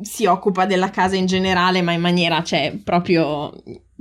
si occupa della casa in generale, ma in maniera, cioè, proprio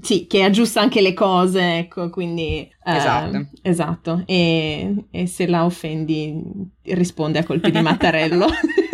sì, che aggiusta anche le cose, ecco, quindi... Esatto. Eh, esatto, e, e, se la offendi risponde a colpi di mattarello.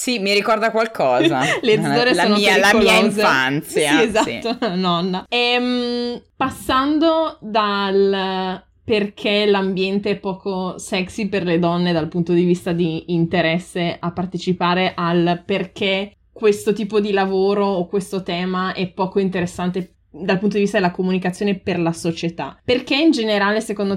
Sì, mi ricorda qualcosa. Le zore la, sono mia, la mia infanzia. Sì, esatto, sì. nonna. E, um, passando dal perché l'ambiente è poco sexy per le donne dal punto di vista di interesse a partecipare al perché questo tipo di lavoro o questo tema è poco interessante dal punto di vista della comunicazione per la società. Perché in generale secondo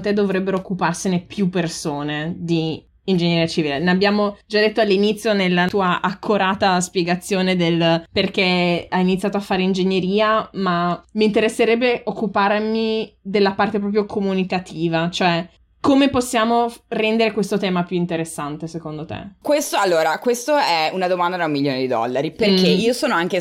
te dovrebbero occuparsene più persone di ingegneria civile. Ne abbiamo già detto all'inizio nella tua accurata spiegazione del perché hai iniziato a fare ingegneria, ma mi interesserebbe occuparmi della parte proprio comunicativa, cioè come possiamo rendere questo tema più interessante secondo te? Questo, allora, questo è una domanda da un milione di dollari perché mm. io sono anche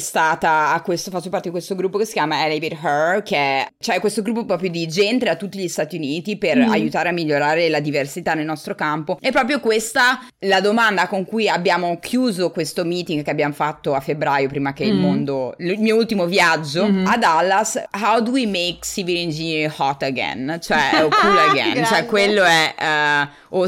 stata a questo, faccio parte di questo gruppo che si chiama Elevate Her, che è cioè questo gruppo proprio di gente da tutti gli Stati Uniti per mm. aiutare a migliorare la diversità nel nostro campo. E proprio questa la domanda con cui abbiamo chiuso questo meeting che abbiamo fatto a febbraio prima che mm. il mondo, il mio ultimo viaggio mm-hmm. a Dallas, how do we make civil engineering hot again? Cioè, o cool again? cioè, quello quello è uh, o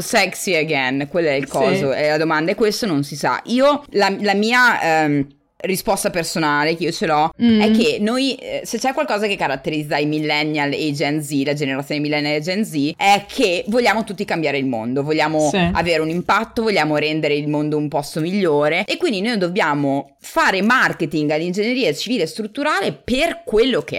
sexy again, quello è il coso, sì. è la domanda e questo non si sa. Io, la, la mia... Um, risposta personale che io ce l'ho mm. è che noi, eh, se c'è qualcosa che caratterizza i millennial e i Gen Z, la generazione millennial e Gen Z, è che vogliamo tutti cambiare il mondo, vogliamo sì. avere un impatto, vogliamo rendere il mondo un posto migliore e quindi noi dobbiamo fare marketing all'ingegneria civile e strutturale per quello che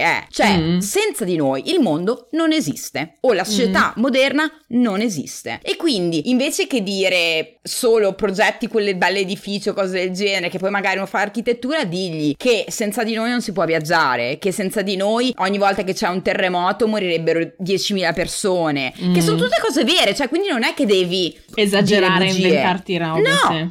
è. Cioè, mm. senza di noi il mondo non esiste o la società mm. moderna non esiste. E quindi invece che dire solo progetti, quelle belle edifici o cose del genere, che poi magari non fa architettura, architettura digli che senza di noi non si può viaggiare, che senza di noi ogni volta che c'è un terremoto morirebbero 10.000 persone, mm. che sono tutte cose vere, cioè quindi non è che devi esagerare, inventarti robe. No, sì.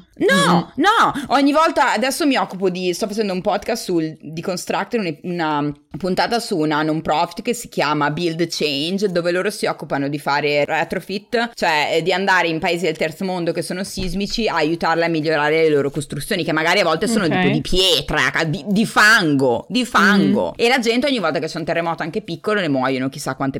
No, mm. no, ogni volta adesso mi occupo di, sto facendo un podcast sul, di Constructor, una, puntata su una non profit che si chiama Build Change, dove loro si occupano di fare retrofit, cioè eh, di andare in paesi del terzo mondo che sono sismici a aiutarle a migliorare le loro costruzioni, che magari a volte sono okay. tipo di pietra, di, di fango, di fango. Mm. E la gente ogni volta che c'è un terremoto anche piccolo ne muoiono chissà quante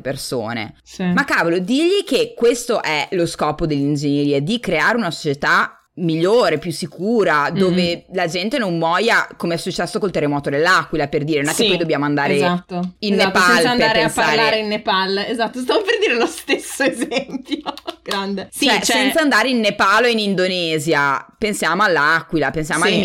persone. Sì. Ma cavolo, digli che questo è lo scopo dell'ingegneria, di creare una società migliore, più sicura, dove mm. la gente non muoia come è successo col terremoto dell'Aquila, per dire, non è sì, che poi dobbiamo andare esatto. in esatto, Nepal senza andare a parlare in Nepal. Esatto, stavo per dire lo stesso esempio. Grande. Sì, cioè, cioè, senza andare in Nepal o in Indonesia, pensiamo all'Aquila, pensiamo sì,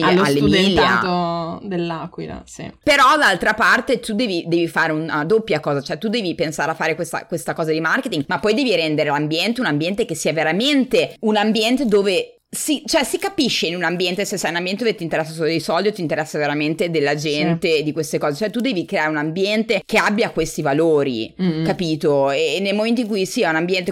all'Emilia. dell'Aquila, sì. Però d'altra parte tu devi, devi, fare una doppia cosa, cioè tu devi pensare a fare questa, questa cosa di marketing, ma poi devi rendere l'ambiente un ambiente che sia veramente un ambiente dove sì, cioè si capisce in un ambiente se sei in un ambiente dove ti interessa solo dei soldi o ti interessa veramente della gente, sì. di queste cose. Cioè tu devi creare un ambiente che abbia questi valori, mm-hmm. capito? E, nel momento in cui sia un ambiente,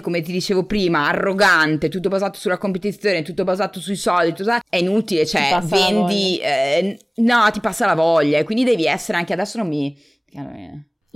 come ti dicevo prima, arrogante, tutto basato sulla competizione, tutto basato sui soldi, tutto, è inutile, cioè vendi... Eh, no, ti passa la voglia e quindi devi essere anche adesso non mi...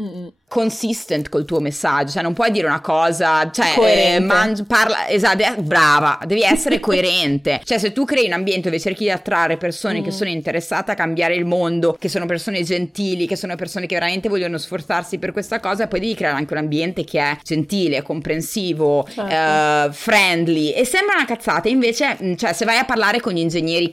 Mm-mm consistent col tuo messaggio, cioè non puoi dire una cosa, cioè eh, mangi, parla, esatto, brava, devi essere coerente, cioè se tu crei un ambiente dove cerchi di attrarre persone mm. che sono interessate a cambiare il mondo, che sono persone gentili, che sono persone che veramente vogliono sforzarsi per questa cosa, poi devi creare anche un ambiente che è gentile, comprensivo, certo. uh, friendly e sembra una cazzata, invece mm, cioè se vai a parlare con gli ingegneri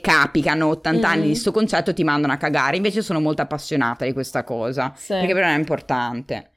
capi che hanno 80 mm. anni di questo concetto ti mandano a cagare, invece sono molto appassionata di questa cosa, sì. perché per me è importante.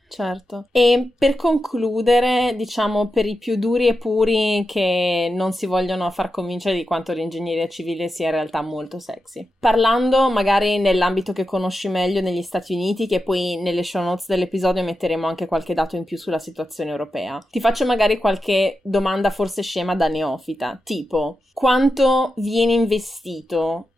Certo. E per concludere, diciamo, per i più duri e puri che non si vogliono far convincere di quanto l'ingegneria civile sia in realtà molto sexy. Parlando magari nell'ambito che conosci meglio negli Stati Uniti, che poi nelle show notes dell'episodio metteremo anche qualche dato in più sulla situazione europea. Ti faccio magari qualche domanda forse scema da neofita, tipo quanto viene investito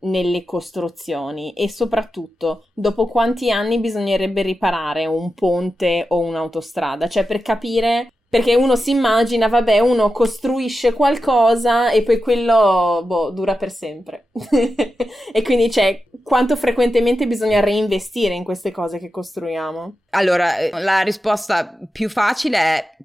nelle costruzioni e soprattutto dopo quanti anni bisognerebbe riparare un ponte o un'autostrada, cioè per capire perché uno si immagina, vabbè, uno costruisce qualcosa e poi quello, boh, dura per sempre. e quindi, cioè, quanto frequentemente bisogna reinvestire in queste cose che costruiamo? Allora, eh, la risposta più facile è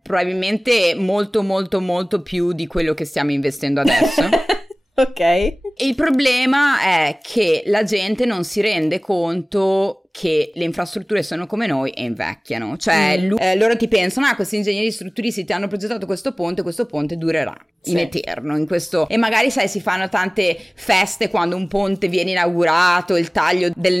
probabilmente molto, molto, molto più di quello che stiamo investendo adesso. ok. Il problema è che la gente non si rende conto che le infrastrutture sono come noi e invecchiano. Cioè, mm. l- eh, loro ti pensano, ah, questi ingegneri strutturisti ti hanno progettato questo ponte, questo ponte durerà sì. in eterno, in questo... E magari, sai, si fanno tante feste quando un ponte viene inaugurato, il taglio del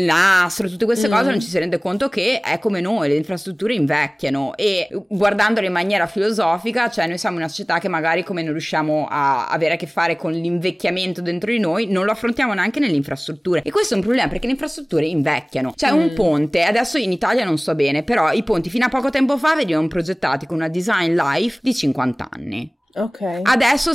nastro, tutte queste mm. cose, non ci si rende conto che è come noi, le infrastrutture invecchiano. E guardandole in maniera filosofica, cioè, noi siamo una società che magari come non riusciamo a avere a che fare con l'invecchiamento dentro di noi, non lo affrontiamo neanche nelle infrastrutture. E questo è un problema perché le infrastrutture invecchiano. Cioè, mm un ponte, adesso in Italia non so bene, però i ponti fino a poco tempo fa venivano progettati con una design life di 50 anni. Ok. Adesso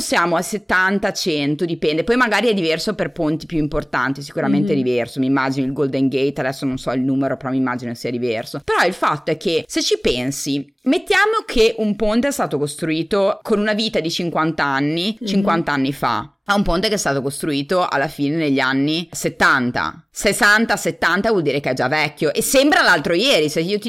siamo a 70, 100, dipende. Poi magari è diverso per ponti più importanti, sicuramente mm-hmm. è diverso. Mi immagino il Golden Gate, adesso non so il numero, però mi immagino sia diverso. Però il fatto è che se ci pensi, mettiamo che un ponte è stato costruito con una vita di 50 anni, mm-hmm. 50 anni fa a un ponte che è stato costruito alla fine negli anni 70. 60-70 vuol dire che è già vecchio e sembra l'altro ieri, se io ti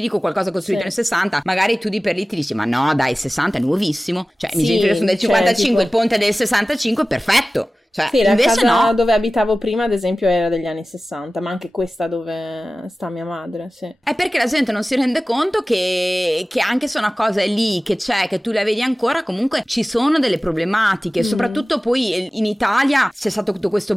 dico qualcosa costruito sì. nel 60, magari tu di per lì ti dici ma no dai, 60 è nuovissimo, cioè sì, i miei genitori sono del 55, cioè, tipo... il ponte è del 65, perfetto, cioè, sì, la casa no. dove abitavo prima, ad esempio, era degli anni 60, ma anche questa dove sta mia madre, sì. È perché la gente non si rende conto che, che anche se una cosa è lì, che c'è, che tu la vedi ancora, comunque ci sono delle problematiche. Mm. Soprattutto poi in Italia c'è stato tutto questo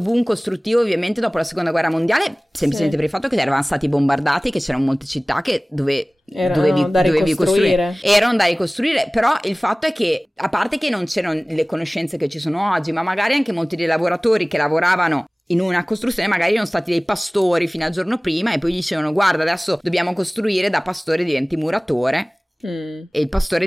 boom costruttivo, ovviamente, dopo la seconda guerra mondiale, semplicemente sì. per il fatto che erano stati bombardati, che c'erano molte città che, dove erano dovevi, da dovevi costruire. Erano da ricostruire, però il fatto è che, a parte che non c'erano le conoscenze che ci sono oggi, ma magari anche molti dei lavoratori che lavoravano in una costruzione magari erano stati dei pastori fino al giorno prima e poi dicevano guarda adesso dobbiamo costruire da pastore diventi muratore Mm. E il pastore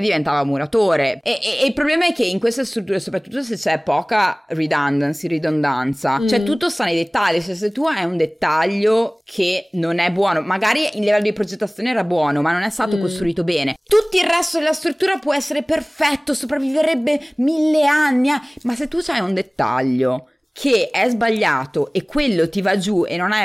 diventava muratore. E, e, e, il problema è che in queste strutture, soprattutto se c'è poca redundancy, ridondanza, mm. cioè tutto sta nei dettagli. Cioè, se tu hai un dettaglio che non è buono, magari il livello di progettazione era buono, ma non è stato mm. costruito bene. Tutto il resto della struttura può essere perfetto, sopravviverebbe mille anni, eh, ma se tu hai un dettaglio che è sbagliato e quello ti va giù e non hai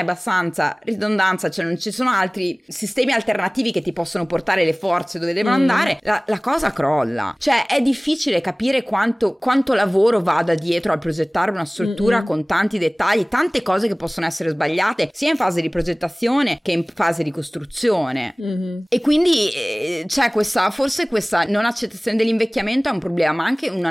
abbastanza ridondanza, cioè non ci sono altri sistemi alternativi che ti possono portare le forze dove devono mm. andare, la, la, cosa crolla. Cioè è difficile capire quanto, quanto lavoro vada dietro a progettare una struttura mm-hmm. con tanti dettagli, tante cose che possono essere sbagliate sia in fase di progettazione che in fase di costruzione. Mm-hmm. E quindi eh, c'è questa, forse questa non accettazione dell'invecchiamento è un problema, ma anche una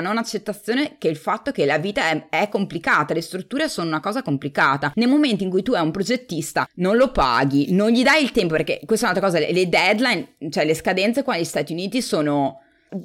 non accettazione che il fatto che la vita è, è complicata le strutture sono una cosa complicata. Nel momento in cui tu hai un progettista, non lo paghi, non gli dai il tempo, perché questa è un'altra cosa, le, deadline, cioè le scadenze qua negli Stati Uniti sono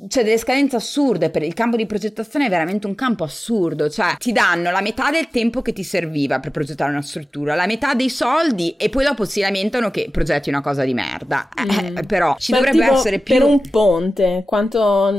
cioè delle scadenze assurde per il campo di progettazione è veramente un campo assurdo, cioè ti danno la metà del tempo che ti serviva per progettare una struttura, la metà dei soldi e poi dopo si lamentano che progetti una cosa di merda. Eh, mm. Però ci Beh, dovrebbe essere più per un ponte, quanto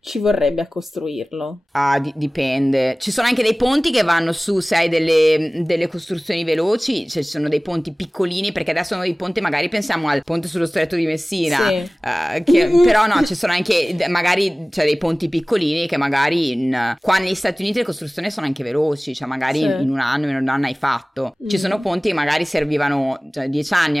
ci vorrebbe a costruirlo? Ah, di- dipende. Ci sono anche dei ponti che vanno su se hai delle, delle costruzioni veloci, cioè ci sono dei ponti piccolini, perché adesso noi ponti magari pensiamo al ponte sullo stretto di Messina, sì. uh, che, però no, ci sono anche magari cioè, dei ponti piccolini che magari in, qua negli Stati Uniti le costruzioni sono anche veloci, cioè magari sì. in un anno, in un anno hai fatto. Mm. Ci sono ponti che magari servivano cioè, dieci anni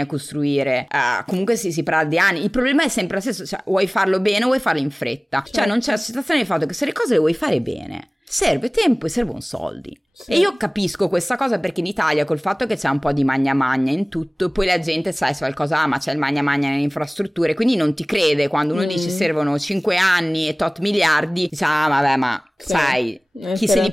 a costruire, uh, comunque si, si parla di anni. Il problema è sempre lo stesso, cioè, vuoi farlo bene o vuoi farlo in fretta. Cioè non c'è situazione del fatto che se le cose le vuoi fare bene, serve tempo e servono soldi. Sì. E io capisco questa cosa perché in Italia col fatto che c'è un po' di magna magna in tutto, poi la gente sa se qualcosa, ah ma c'è il magna magna nelle infrastrutture, quindi non ti crede quando uno mm. dice servono 5 anni e tot miliardi, dice ah vabbè ma sì. sai eh, chi se li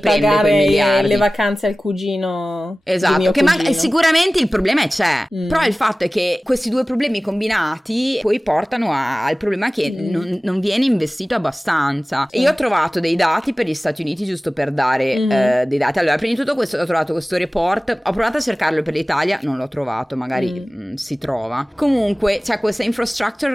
prende quei miliardi? le vacanze al cugino esatto che cugino. Ma, sicuramente il problema c'è mm. però il fatto è che questi due problemi combinati poi portano a, al problema che mm. non, non, viene investito abbastanza sì. io ho trovato dei dati per gli Stati Uniti giusto per dare mm. eh, dei dati allora prima di tutto questo, ho trovato questo report ho provato a cercarlo per l'Italia non l'ho trovato magari mm. mh, mm, si trova comunque c'è questa infrastructure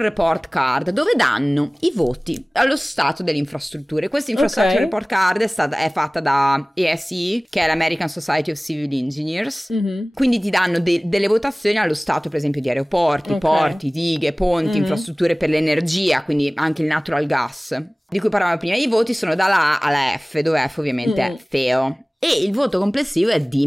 report card dove danno i voti allo stato delle infrastrutture questa infrastructure okay. report report card è, stata, è fatta da ESE, che è l'American Society of Civil Engineers. Mm-hmm. Quindi ti danno de- delle votazioni allo stato, per esempio, di aeroporti, okay. porti, dighe, ponti, mm-hmm. infrastrutture per l'energia, quindi anche il natural gas, di cui parlavamo prima. I voti sono dalla A alla F, dove F ovviamente mm-hmm. è feo. E il voto complessivo è di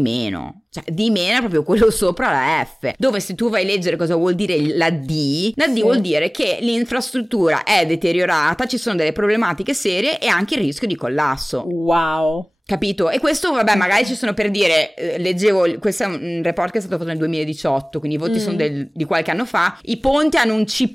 meno. Cioè, di meno è proprio quello sopra la F. Dove se tu vai a leggere cosa vuol dire la D, la D sì. vuol dire che l'infrastruttura è deteriorata, ci sono delle problematiche serie e anche il rischio di collasso. Wow. Capito? E questo, vabbè, magari ci sono per dire, eh, leggevo, questo è un report che è stato fatto nel 2018, quindi i voti mm. sono del, di qualche anno fa. I ponti hanno un C+,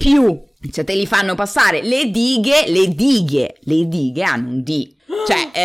cioè te li fanno passare. Le dighe, le dighe, le dighe hanno un D. Cioè,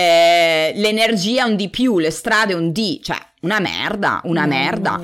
eh, l'energia è un di più, le strade un D, cioè una merda, una mm. merda.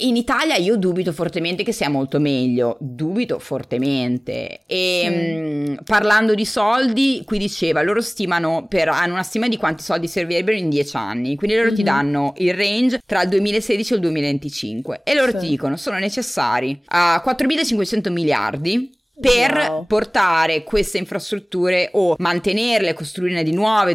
In Italia io dubito fortemente che sia molto meglio, dubito fortemente. E sì. mh, mm, parlando di soldi, qui diceva, loro stimano, per, hanno una stima di quanti soldi servirebbero in 10 anni, quindi loro mm-hmm. ti mhm. danno il range tra il 2016 e il 2025 e loro sì. ti dicono sono necessari a 4.500 miliardi per wow. portare queste infrastrutture o mantenerle, costruirne di nuove,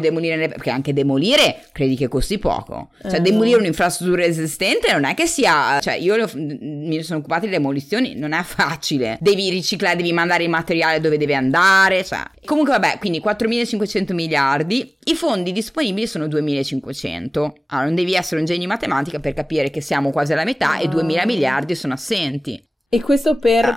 demolirne, perché anche demolire credi che costi poco. Cioè, uh. demolire un'infrastruttura esistente non è che sia, cioè, io ho, mi sono occupata di demolizioni, non è facile. Devi riciclare, devi mandare il materiale dove deve andare, cioè. Comunque, vabbè, quindi 4.500 miliardi. I fondi disponibili sono 2.500. Allora, non devi essere un genio in matematica per capire che siamo quasi alla metà uh. e 2.000 ah. miliardi sono assenti. E questo per ah.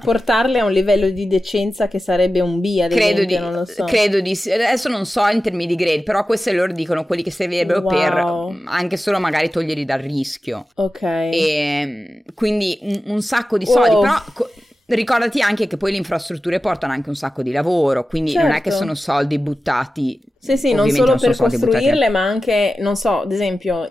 portarle a un livello di decenza che sarebbe un B, ad credo esempio, di, non lo so. Credo di sì. Adesso non so in termini di grade, però queste loro dicono quelli che servirebbero wow. per anche solo magari toglierli dal rischio. Ok. E quindi un, un sacco di soldi, wow. però... Co- Ricordati anche che poi le infrastrutture portano anche un sacco di lavoro, quindi certo. non è che certo. sono soldi buttati. Sì, sì, non solo non per costruirle, ma anche, non so, ad esempio,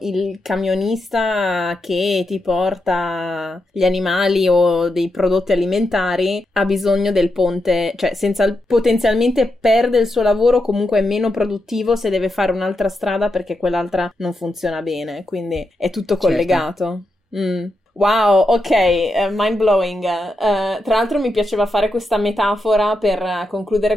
il camionista che ti porta gli animali o dei prodotti alimentari ha bisogno del ponte, cioè senza potenzialmente perde il suo lavoro, comunque è meno produttivo se deve fare un'altra strada perché quell'altra non funziona bene, quindi è tutto certo. collegato. Certo. Mm. Wow, ok, uh, mind blowing. Uh, tra l'altro mi piaceva fare questa metafora per uh, concludere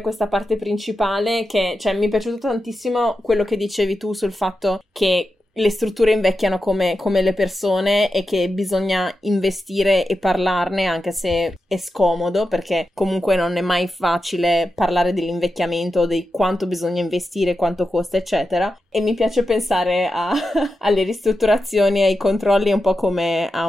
questa parte principale che, cioè, mi è piaciuto tantissimo quello che dicevi tu sul fatto che le strutture invecchiano come, come, le persone e che bisogna investire e parlarne anche se è scomodo perché comunque non è mai facile parlare dell'invecchiamento, di quanto bisogna investire, quanto costa eccetera. E mi piace pensare a, alle ristrutturazioni e ai controlli un po' come a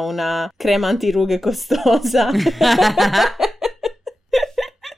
una crema antirughe costosa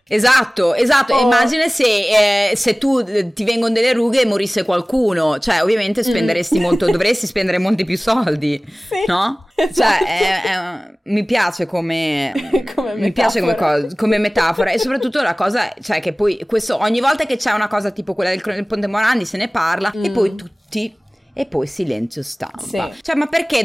Esatto, esatto. Oh. Immagina se, eh, se, tu eh, ti vengono delle rughe e morisse qualcuno, cioè ovviamente mm. spenderesti mm. molto, dovresti spendere molti più soldi, sì, no? Esatto. Cioè, è, è, mi piace come, come mi piace come, cosa, come metafora e soprattutto la cosa, cioè che poi questo ogni volta che c'è una cosa tipo quella del, del Ponte Morandi se ne parla mm. e poi tutti e poi silenzio stampa. Sì. Cioè, ma perché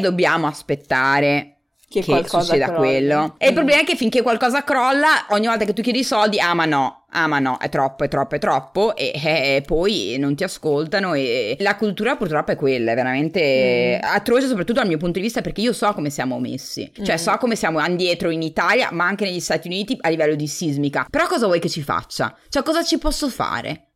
dobbiamo aspettare Che, che qualcosa succeda crolli. quello? E il Mm. problema è che finché qualcosa crolla, ogni volta che tu chiedi i soldi, ah ma no, ah ma no, è troppo, è troppo, è troppo, e, e poi non ti ascoltano e la cultura purtroppo è quella, è veramente Mm. atroce soprattutto dal mio punto di vista perché io so come siamo messi, cioè Mm. so come siamo indietro in Italia, ma anche negli Stati Uniti a livello di sismica. Però cosa vuoi che ci faccia? Cioè cosa ci posso fare?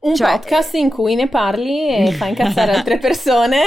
Un Cioè- podcast in cui ne parli e fa incazzare altre persone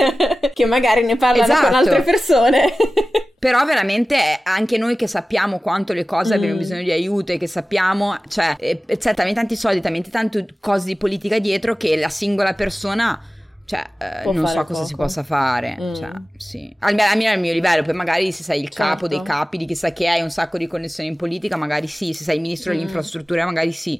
che magari ne parlano Esatto. con altre persone. Però veramente anche noi che sappiamo quanto le cose Mm. abbiano bisogno di aiuto e che sappiamo, cioè, eh, c'è talmente tanti soldi, talmente tante cose di politica dietro che la singola persona, cioè, eh, non so cosa si possa fare. Mm. Cioè, sì. Almeno, almeno al mio livello, poi magari se sei il capo Certo. dei capi di chissà che hai un sacco di connessioni in politica, magari sì, se sei il ministro delle Mm. infrastrutture, magari sì.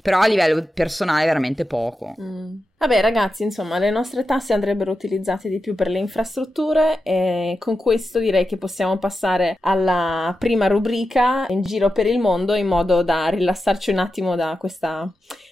Però a livello personale veramente poco. Mm. Vabbè ragazzi, insomma, le nostre tasse andrebbero utilizzate di più per le infrastrutture e con questo direi che possiamo passare alla prima rubrica in giro per il mondo in modo da rilassarci un attimo da questa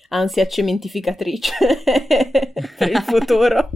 ansia cementificatrice per il futuro.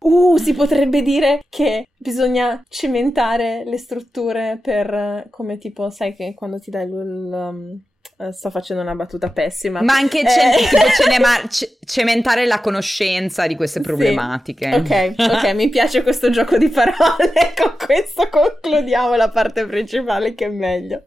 Uh, si potrebbe dire che bisogna cementare le strutture per, eh, come tipo, sai che quando ti dai il... um, eh, sto facendo una battuta pessima. Ma anche Eh. ce- tipo cinema- ce- cementare la conoscenza di queste Sì. problematiche. Ok, ok, mi piace questo gioco di parole. Con questo concludiamo la parte principale che è meglio.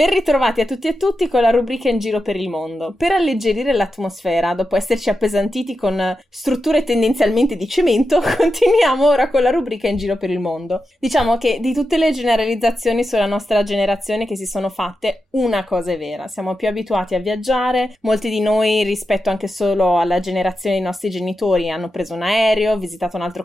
Ben ritrovati a tutti e tutti con la rubrica In giro per il mondo. Per alleggerire l'atmosfera, dopo esserci appesantiti con strutture tendenzialmente di cemento, continuiamo ora con la rubrica In giro per il mondo. Diciamo che di tutte le generalizzazioni sulla nostra generazione che si sono fatte, una cosa è vera. Siamo più abituati a viaggiare, molti di noi rispetto anche solo alla generazione dei nostri genitori hanno preso un aereo, visitato un altro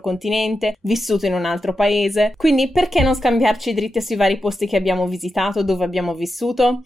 continente, vissuto in un altro paese. Quindi perché non scambiarci dritte sui vari posti che abbiamo visitato, dove abbiamo vissuto?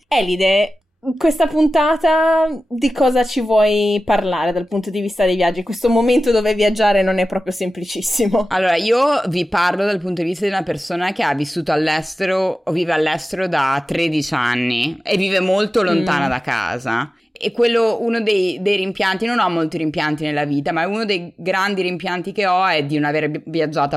Elide, in questa puntata di cosa ci vuoi parlare dal punto di vista dei viaggi? Questo momento dove viaggiare non è proprio semplicissimo. Allora, io vi parlo dal punto di vista di una persona che ha vissuto all'estero o vive all'estero da 13 anni e vive molto lontana Mm. da casa. E quello, uno dei, dei rimpianti, non ho molti rimpianti nella vita, ma uno dei grandi rimpianti che ho è di non aver vi- viaggiato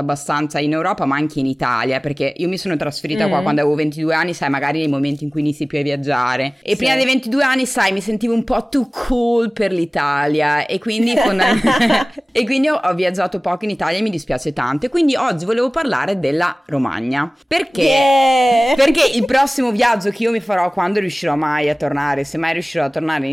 abbastanza in Europa, ma anche in Italia, perché io mi sono trasferita qua Mm. quando avevo 22 anni, sai, magari nei momenti in cui inizi più a viaggiare. E Sì. prima dei 22 anni, sai, mi sentivo un po' too cool per l'Italia e quindi, e quindi ho, ho viaggiato poco in Italia e mi dispiace tanto. E quindi oggi volevo parlare della Romagna. Perché? Yeah! Perché il prossimo viaggio che io mi farò quando riuscirò mai a tornare, se mai riuscirò a tornare in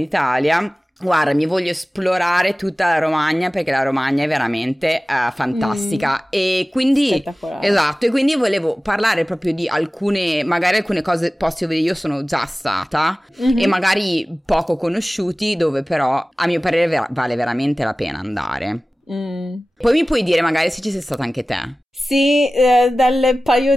Italia, guarda, mi voglio esplorare tutta la Romagna perché la Romagna è veramente eh, fantastica e quindi esatto, e quindi volevo parlare proprio di alcune, magari alcune cose posti dove io sono già stata Mhm. e magari poco conosciuti dove però a mio parere ver- vale veramente la pena andare. Mm. Poi mi puoi dire magari se ci sei stata anche te. Sì, eh, dal paio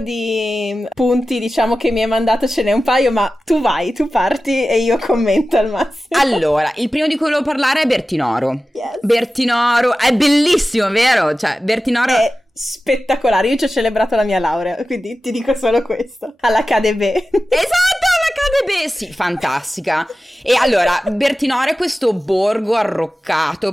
di punti, diciamo che mi hai mandato ce n'è un paio, ma tu vai, tu parti e io commento al massimo. Allora, il primo di cui volevo parlare è Bertinoro. Yes. Bertinoro è bellissimo, vero? Cioè, Bertinoro È spettacolare, io ci ho celebrato la mia laurea, quindi ti dico solo questo. All'Academy. Esatto, KDB, sì, fantastica. E allora, Bertinoro è questo borgo arroccato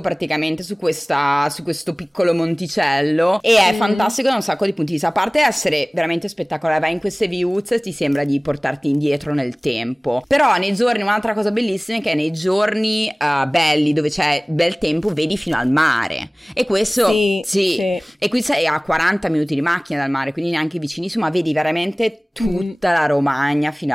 praticamente su, questa, su questo piccolo monticello e è Mm. fantastico da un sacco di punti di vista. A parte essere veramente spettacolare, vai in queste viuzze e ti sembra di portarti indietro nel tempo. Però nei giorni, un'altra cosa bellissima è che nei giorni eh, belli, dove c'è bel tempo, vedi fino al mare. E questo, Sì, sì. sì. E qui sei a 40 minuti di macchina dal mare, quindi neanche vicinissimo, ma vedi veramente tutta la Romagna fino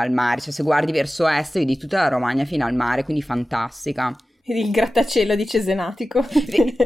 al mare. Cioè, se guardi verso est, vedi tutta la Romagna fino al mare, quindi fantastica. Il grattacielo di Cesenatico.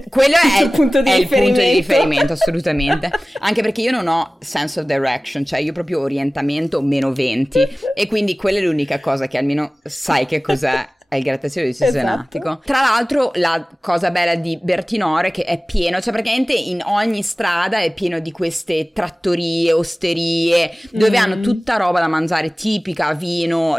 Quello è, il punto di è il riferimento. punto di riferimento, assolutamente. Anche perché io non ho sense of direction, cioè io proprio orientamento meno 20. E quindi quella è l'unica cosa che almeno sai che cos'è. È il grattacielo di Cesenatico. Esatto. Tra l'altro, la cosa bella di Bertinoro è che è pieno, cioè praticamente in ogni strada è pieno di queste trattorie, osterie, dove mm. hanno tutta roba da mangiare tipica, vino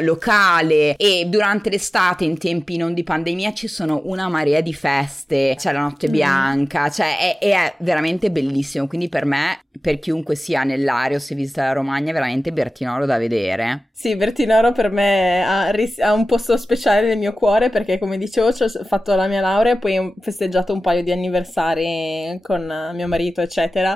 locale e durante l'estate, in tempi non di pandemia, ci sono una marea di feste, c'è la notte mm. bianca, cioè è, è, veramente bellissimo, quindi per me, per chiunque sia nell'area o se visita la Romagna, è veramente Bertinoro da vedere. Sì, Bertinoro per me ha, ha un posto speciale nel mio cuore perché come dicevo ho fatto la mia laurea e poi ho festeggiato un paio di anniversari con mio marito eccetera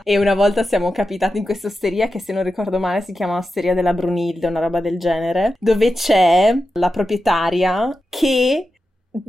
e una volta siamo capitati in questa osteria che se non ricordo male si chiama Osteria della Brunilde, una roba del genere, dove c'è la proprietaria che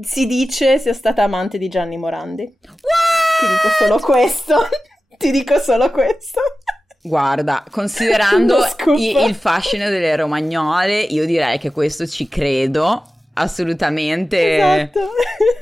si dice sia stata amante di Gianni Morandi. What? Ti dico solo questo. Ti dico solo questo. Guarda, considerando il, il fascino delle romagnole, io direi che questo ci credo assolutamente esatto.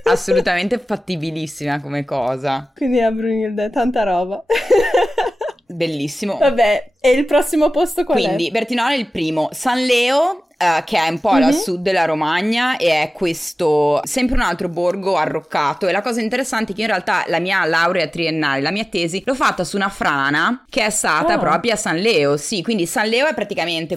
assolutamente fattibilissima come cosa. Quindi a Brunilde, tanta roba. Bellissimo. Vabbè, e il prossimo posto qual Quindi, è? Quindi, Bertinone è il primo. San Leo Uh, che è un po' mm-hmm. a sud della Romagna e è questo sempre un altro borgo arroccato e la cosa interessante è che in realtà la mia laurea triennale, la mia tesi l'ho fatta su una frana che è stata oh. proprio a San Leo, sì, quindi San Leo è praticamente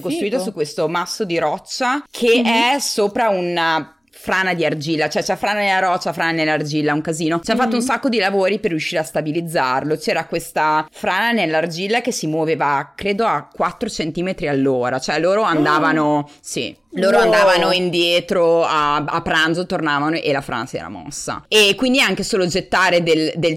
costruito Fico. su questo masso di roccia che mm-hmm. è sopra una frana di argilla, cioè c'è frana nella roccia, frana nell'argilla, un casino. Ci hanno mm fatto un sacco di lavori per riuscire a stabilizzarlo. C'era questa frana nell'argilla che si muoveva, credo, a 4 cm all'ora, cioè loro andavano, oh. sì, loro wow. andavano indietro a, a, pranzo, tornavano e la Francia era mossa. E quindi anche solo gettare del, del,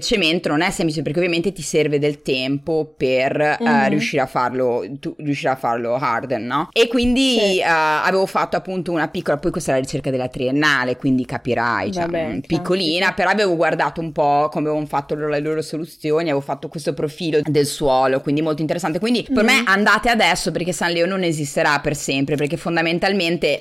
cemento non è semplice perché ovviamente ti serve del tempo per mm-hmm. uh, riuscire, a farlo, tu, riuscire a farlo harden, no? E quindi sì. uh, avevo fatto appunto una piccola, poi questa è la ricerca della triennale, quindi capirai, cioè, Vabbè, piccolina, però avevo guardato un po' come avevano fatto loro, le loro soluzioni, avevo fatto questo profilo del suolo, quindi molto interessante. Quindi per mm-hmm. me andate adesso perché San Leo non esisterà per sempre, perché fondamentalmente praticamente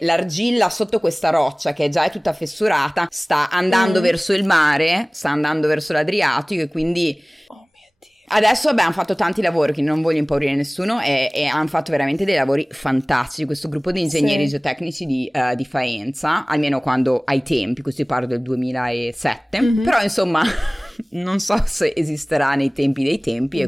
l'argilla sotto questa roccia che già è tutta fessurata sta andando mm. verso il mare, sta andando verso l'Adriatico e quindi... Oh mio Dio. Adesso vabbè, hanno fatto tanti lavori, quindi non voglio impaurire nessuno, e, e hanno fatto veramente dei lavori fantastici. Questo gruppo di ingegneri sì. geotecnici di, uh, di, Faenza, almeno quando ai tempi, questo parlo del 2007, mm-hmm. però insomma non so se esisterà nei tempi dei tempi e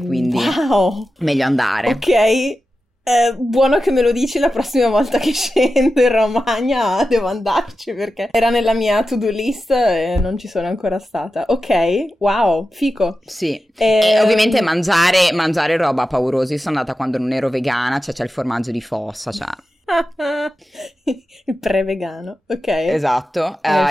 quindi wow. meglio andare. Ok, eh, buono che me lo dici la prossima volta che scendo in Romagna, devo andarci perché era nella mia to-do list e non ci sono ancora stata. Ok, wow, fico. Sì, e, e ovviamente mangiare, mangiare roba paurosa. Io sono andata quando non ero vegana, cioè c'è il formaggio di fossa, cioè... il pre-vegano, ok. Esatto. Uh,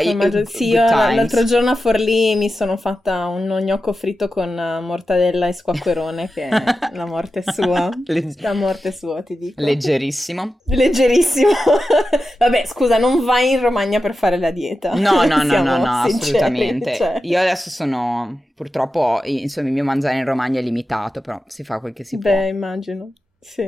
io, sì, io l'altro giorno a Forlì mi sono fatta un gnocco fritto con mortadella e squacquerone, che è la morte sua. Legge- la morte sua, ti dico. Leggerissimo. Leggerissimo. Vabbè, scusa, non vai in Romagna per fare la dieta. No, no, no, no, no, assolutamente. Cioè. Io adesso sono, purtroppo, insomma, il mio mangiare in Romagna è limitato, però si fa quel che si Beh, può. Beh, immagino. Sì,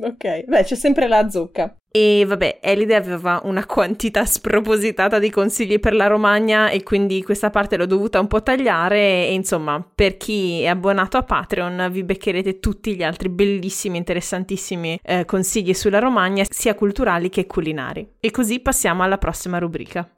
ok. Beh, c'è sempre la zucca. E vabbè, Elide aveva una quantità spropositata di consigli per la Romagna e quindi questa parte l'ho dovuta un po' tagliare e insomma, per chi è abbonato a Patreon vi beccherete tutti gli altri bellissimi, interessantissimi eh, consigli sulla Romagna, sia culturali che culinari. E così passiamo alla prossima rubrica.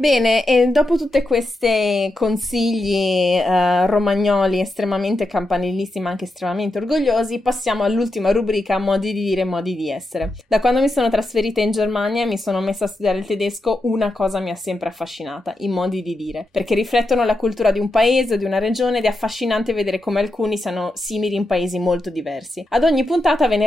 Bene, e dopo tutti questi consigli uh, romagnoli estremamente campanillisti ma anche estremamente orgogliosi, passiamo all'ultima rubrica modi di dire, modi di essere. Da quando mi sono trasferita in Germania e mi sono messa a studiare il tedesco, una cosa mi ha sempre affascinata, i modi di dire, perché riflettono la cultura di un paese di una regione ed è affascinante vedere come alcuni siano simili in paesi molto diversi. Ad ogni puntata ve ne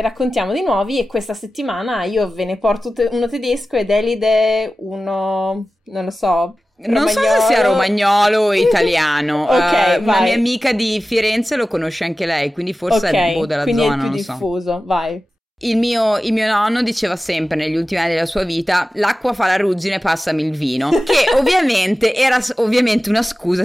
raccontiamo di nuovi e questa settimana io ve ne porto uno tedesco ed Elide uno non lo so. Non so se sia romagnolo o italiano. ok, uh, Una mia amica di Firenze lo conosce anche lei, quindi forse okay, è un po' della quindi zona. È più diffuso, so. vai. Il mio, il mio, nonno diceva sempre negli ultimi anni della sua vita l'acqua fa la ruggine, passami il vino, che ovviamente era ovviamente una scusa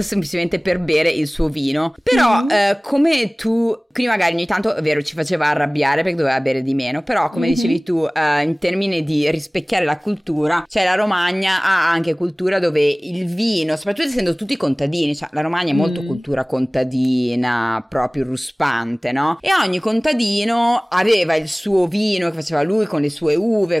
semplicemente per bere il suo vino. Però mm. eh, come tu quindi magari ogni tanto, è vero, ci faceva arrabbiare perché doveva bere di meno, però come mm-hmm. dicevi tu, uh, in termini di rispecchiare la cultura, cioè la Romagna ha anche cultura dove il vino, soprattutto essendo tutti contadini, cioè la Romagna è molto mm. cultura contadina, proprio ruspante, no? E ogni contadino aveva il suo vino che faceva lui con le sue uve,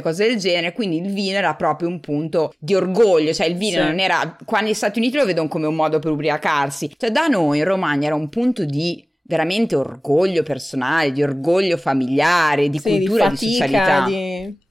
cose del genere, quindi il vino era proprio un punto di orgoglio, cioè il vino sì. non era, qua negli Stati Uniti lo vedono come un modo per ubriacarsi, cioè da noi in Romagna era un punto di veramente orgoglio personale, di orgoglio familiare, di sì, cultura, di, fatica, di socialità.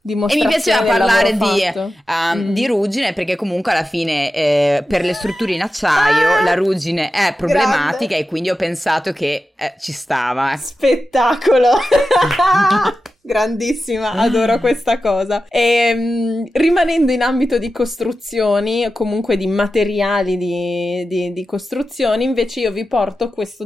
Di e mi piaceva parlare di, uh, mm. di, ruggine perché comunque alla fine eh, per le strutture in acciaio ah, la ruggine è problematica grande. e quindi ho pensato che eh, ci stava. Spettacolo! Grandissima, adoro questa cosa. E, ehm, rimanendo in ambito di costruzioni, comunque di materiali di, di, di, costruzioni, invece io vi porto questo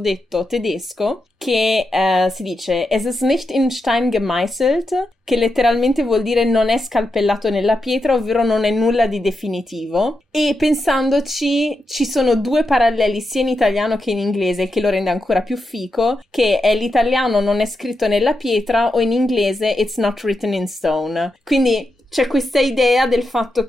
detto tedesco che uh, si dice Es ist nicht in Stein gemeißelt, che letteralmente vuol dire non è scalpellato nella pietra, ovvero non è nulla di definitivo. E pensandoci, ci sono due paralleli sia in italiano che in inglese, che lo rende ancora più fico, che è l'italiano non è scritto nella pietra o in inglese it's not written in stone. Quindi c'è questa idea del fatto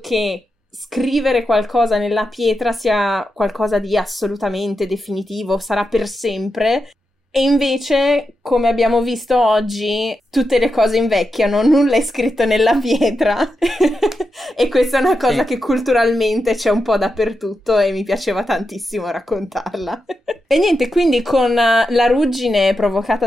che scrivere qualcosa nella pietra sia qualcosa di assolutamente definitivo, sarà per sempre, e invece, come abbiamo visto oggi, tutte le cose invecchiano, nulla è scritto nella pietra. e questa è una cosa sì. che culturalmente c'è un po' dappertutto e mi piaceva tantissimo raccontarla. e niente, quindi con la ruggine provocata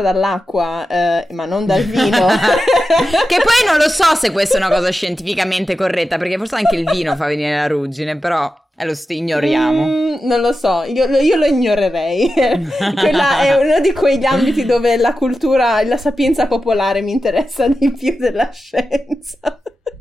dall'acqua, eh, ma non dal vino. che poi non lo so se questa è una cosa scientificamente corretta, perché forse anche il vino fa venire la ruggine, però... E lo st- ignoriamo. Mm, non lo so, io, io lo ignorerei. Quella è uno di quegli ambiti dove la cultura la sapienza popolare mi interessa di più della scienza.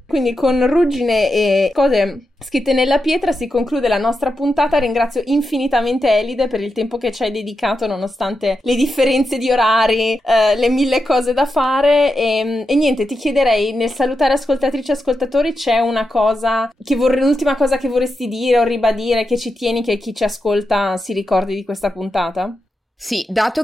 Quindi con ruggine e cose scritte nella pietra si conclude la nostra puntata. Ringrazio infinitamente Elide per il tempo che ci hai dedicato nonostante le differenze di orari, eh, le mille cose da fare. E, e, niente, ti chiederei nel salutare ascoltatrici e ascoltatori c'è una cosa che vorrei, l'ultima cosa che vorresti dire o ribadire che ci tieni che chi ci ascolta si ricordi di questa puntata? Sì, dato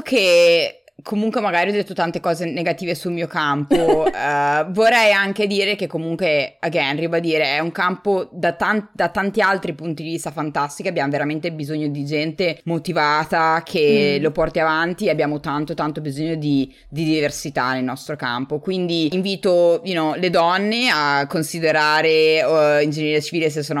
che comunque magari ho detto tante cose negative sul mio campo, uh, vorrei anche dire che comunque, again, ribadire, è un campo da, tan- da, tanti altri punti di vista fantastico, abbiamo veramente bisogno di gente motivata che mm. lo porti avanti, abbiamo tanto tanto bisogno di, di diversità nel nostro campo, quindi invito you know, le donne a considerare uh, ingegneria civile se sono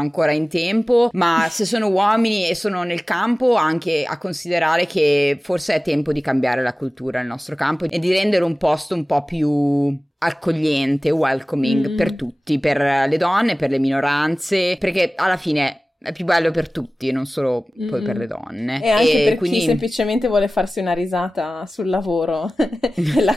ancora in tempo, ma se sono uomini e sono nel campo anche a considerare che forse è tempo di cambiare la cultura cultura nel nostro campo e di rendere un posto un po' più accogliente, welcoming mm. per tutti, per le donne, per le minoranze, perché alla fine è più bello per tutti, non solo mm-hmm. poi per le donne. E anche e per quindi... chi semplicemente vuole farsi una risata sul lavoro la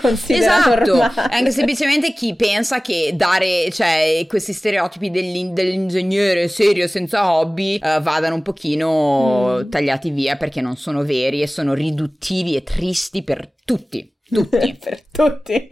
considera esatto. normale. anche semplicemente chi pensa che dare, cioè, questi stereotipi dell'ingegnere serio senza hobby uh, vadano un pochino mm. tagliati via perché non sono veri e sono riduttivi e tristi per tutti. Tutti. per tutti.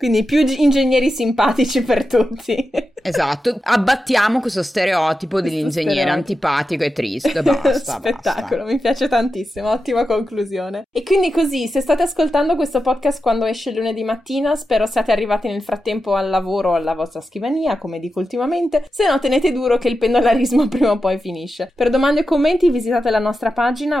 Quindi più ingegneri simpatici per tutti. Esatto, abbattiamo questo stereotipo dell'ingegnere antipatico e triste. Basta. Spettacolo, basta. mi piace tantissimo, ottima conclusione. E quindi così, se state ascoltando questo podcast quando esce lunedì mattina, spero siate arrivati nel frattempo al lavoro o alla vostra scrivania, come dico ultimamente. Se no, tenete duro che il pendolarismo prima o poi finisce. Per domande e commenti visitate la nostra pagina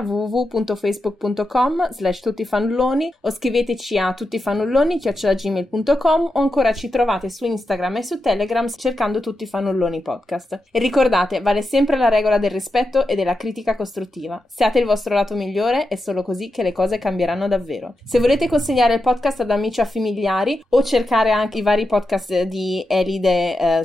www.facebook.com slash tuttifannulloni o scriveteci a tuttifannulloni.gmail.com www.fannulloni.com o ancora ci trovate su Instagram e su Telegram cercando tutti i fannulloni podcast. E ricordate, vale sempre la regola del rispetto e della critica costruttiva. Siate il vostro lato migliore, è solo così che le cose cambieranno davvero. Se volete consegnare il podcast ad amici o familiari o cercare anche i vari podcast di Elide, eh,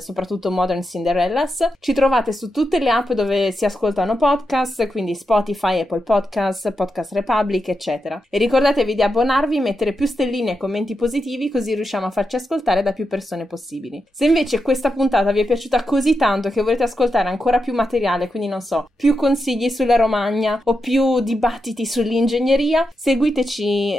soprattutto Modern Cinderellas, ci trovate su tutte le app dove si ascoltano podcast, quindi Spotify, Apple Podcast, Podcast Republic, eccetera. E ricordatevi di abbonarvi, mettere più stelline e commenti positivi così riusciamo a farci ascoltare da più persone possibili. Se invece questa puntata vi è piaciuta così tanto che volete ascoltare ancora più materiale, quindi non so, più consigli sulla Romagna o più dibattiti sull'ingegneria, seguiteci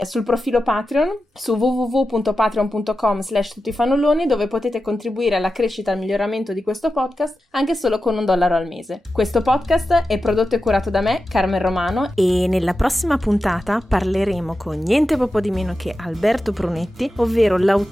sul profilo Patreon su www.patreon.com slash tuttifannulloni dove potete contribuire alla crescita e al miglioramento di questo podcast anche solo con un dollaro al mese. Questo podcast è prodotto e curato da me, Carmen Romano, e nella prossima puntata parleremo con niente poco di meno che Alberto Brunetti, ovvero l'autore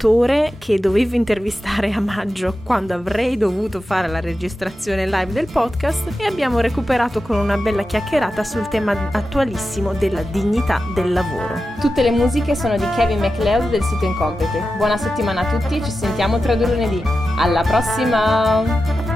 che dovevo intervistare a maggio quando avrei dovuto fare la registrazione live del podcast e abbiamo recuperato con una bella chiacchierata sul tema attualissimo della dignità del lavoro. Tutte le musiche sono di Kevin MacLeod del sito Incompete. Buona settimana a tutti ci sentiamo tra due lunedì. Alla prossima!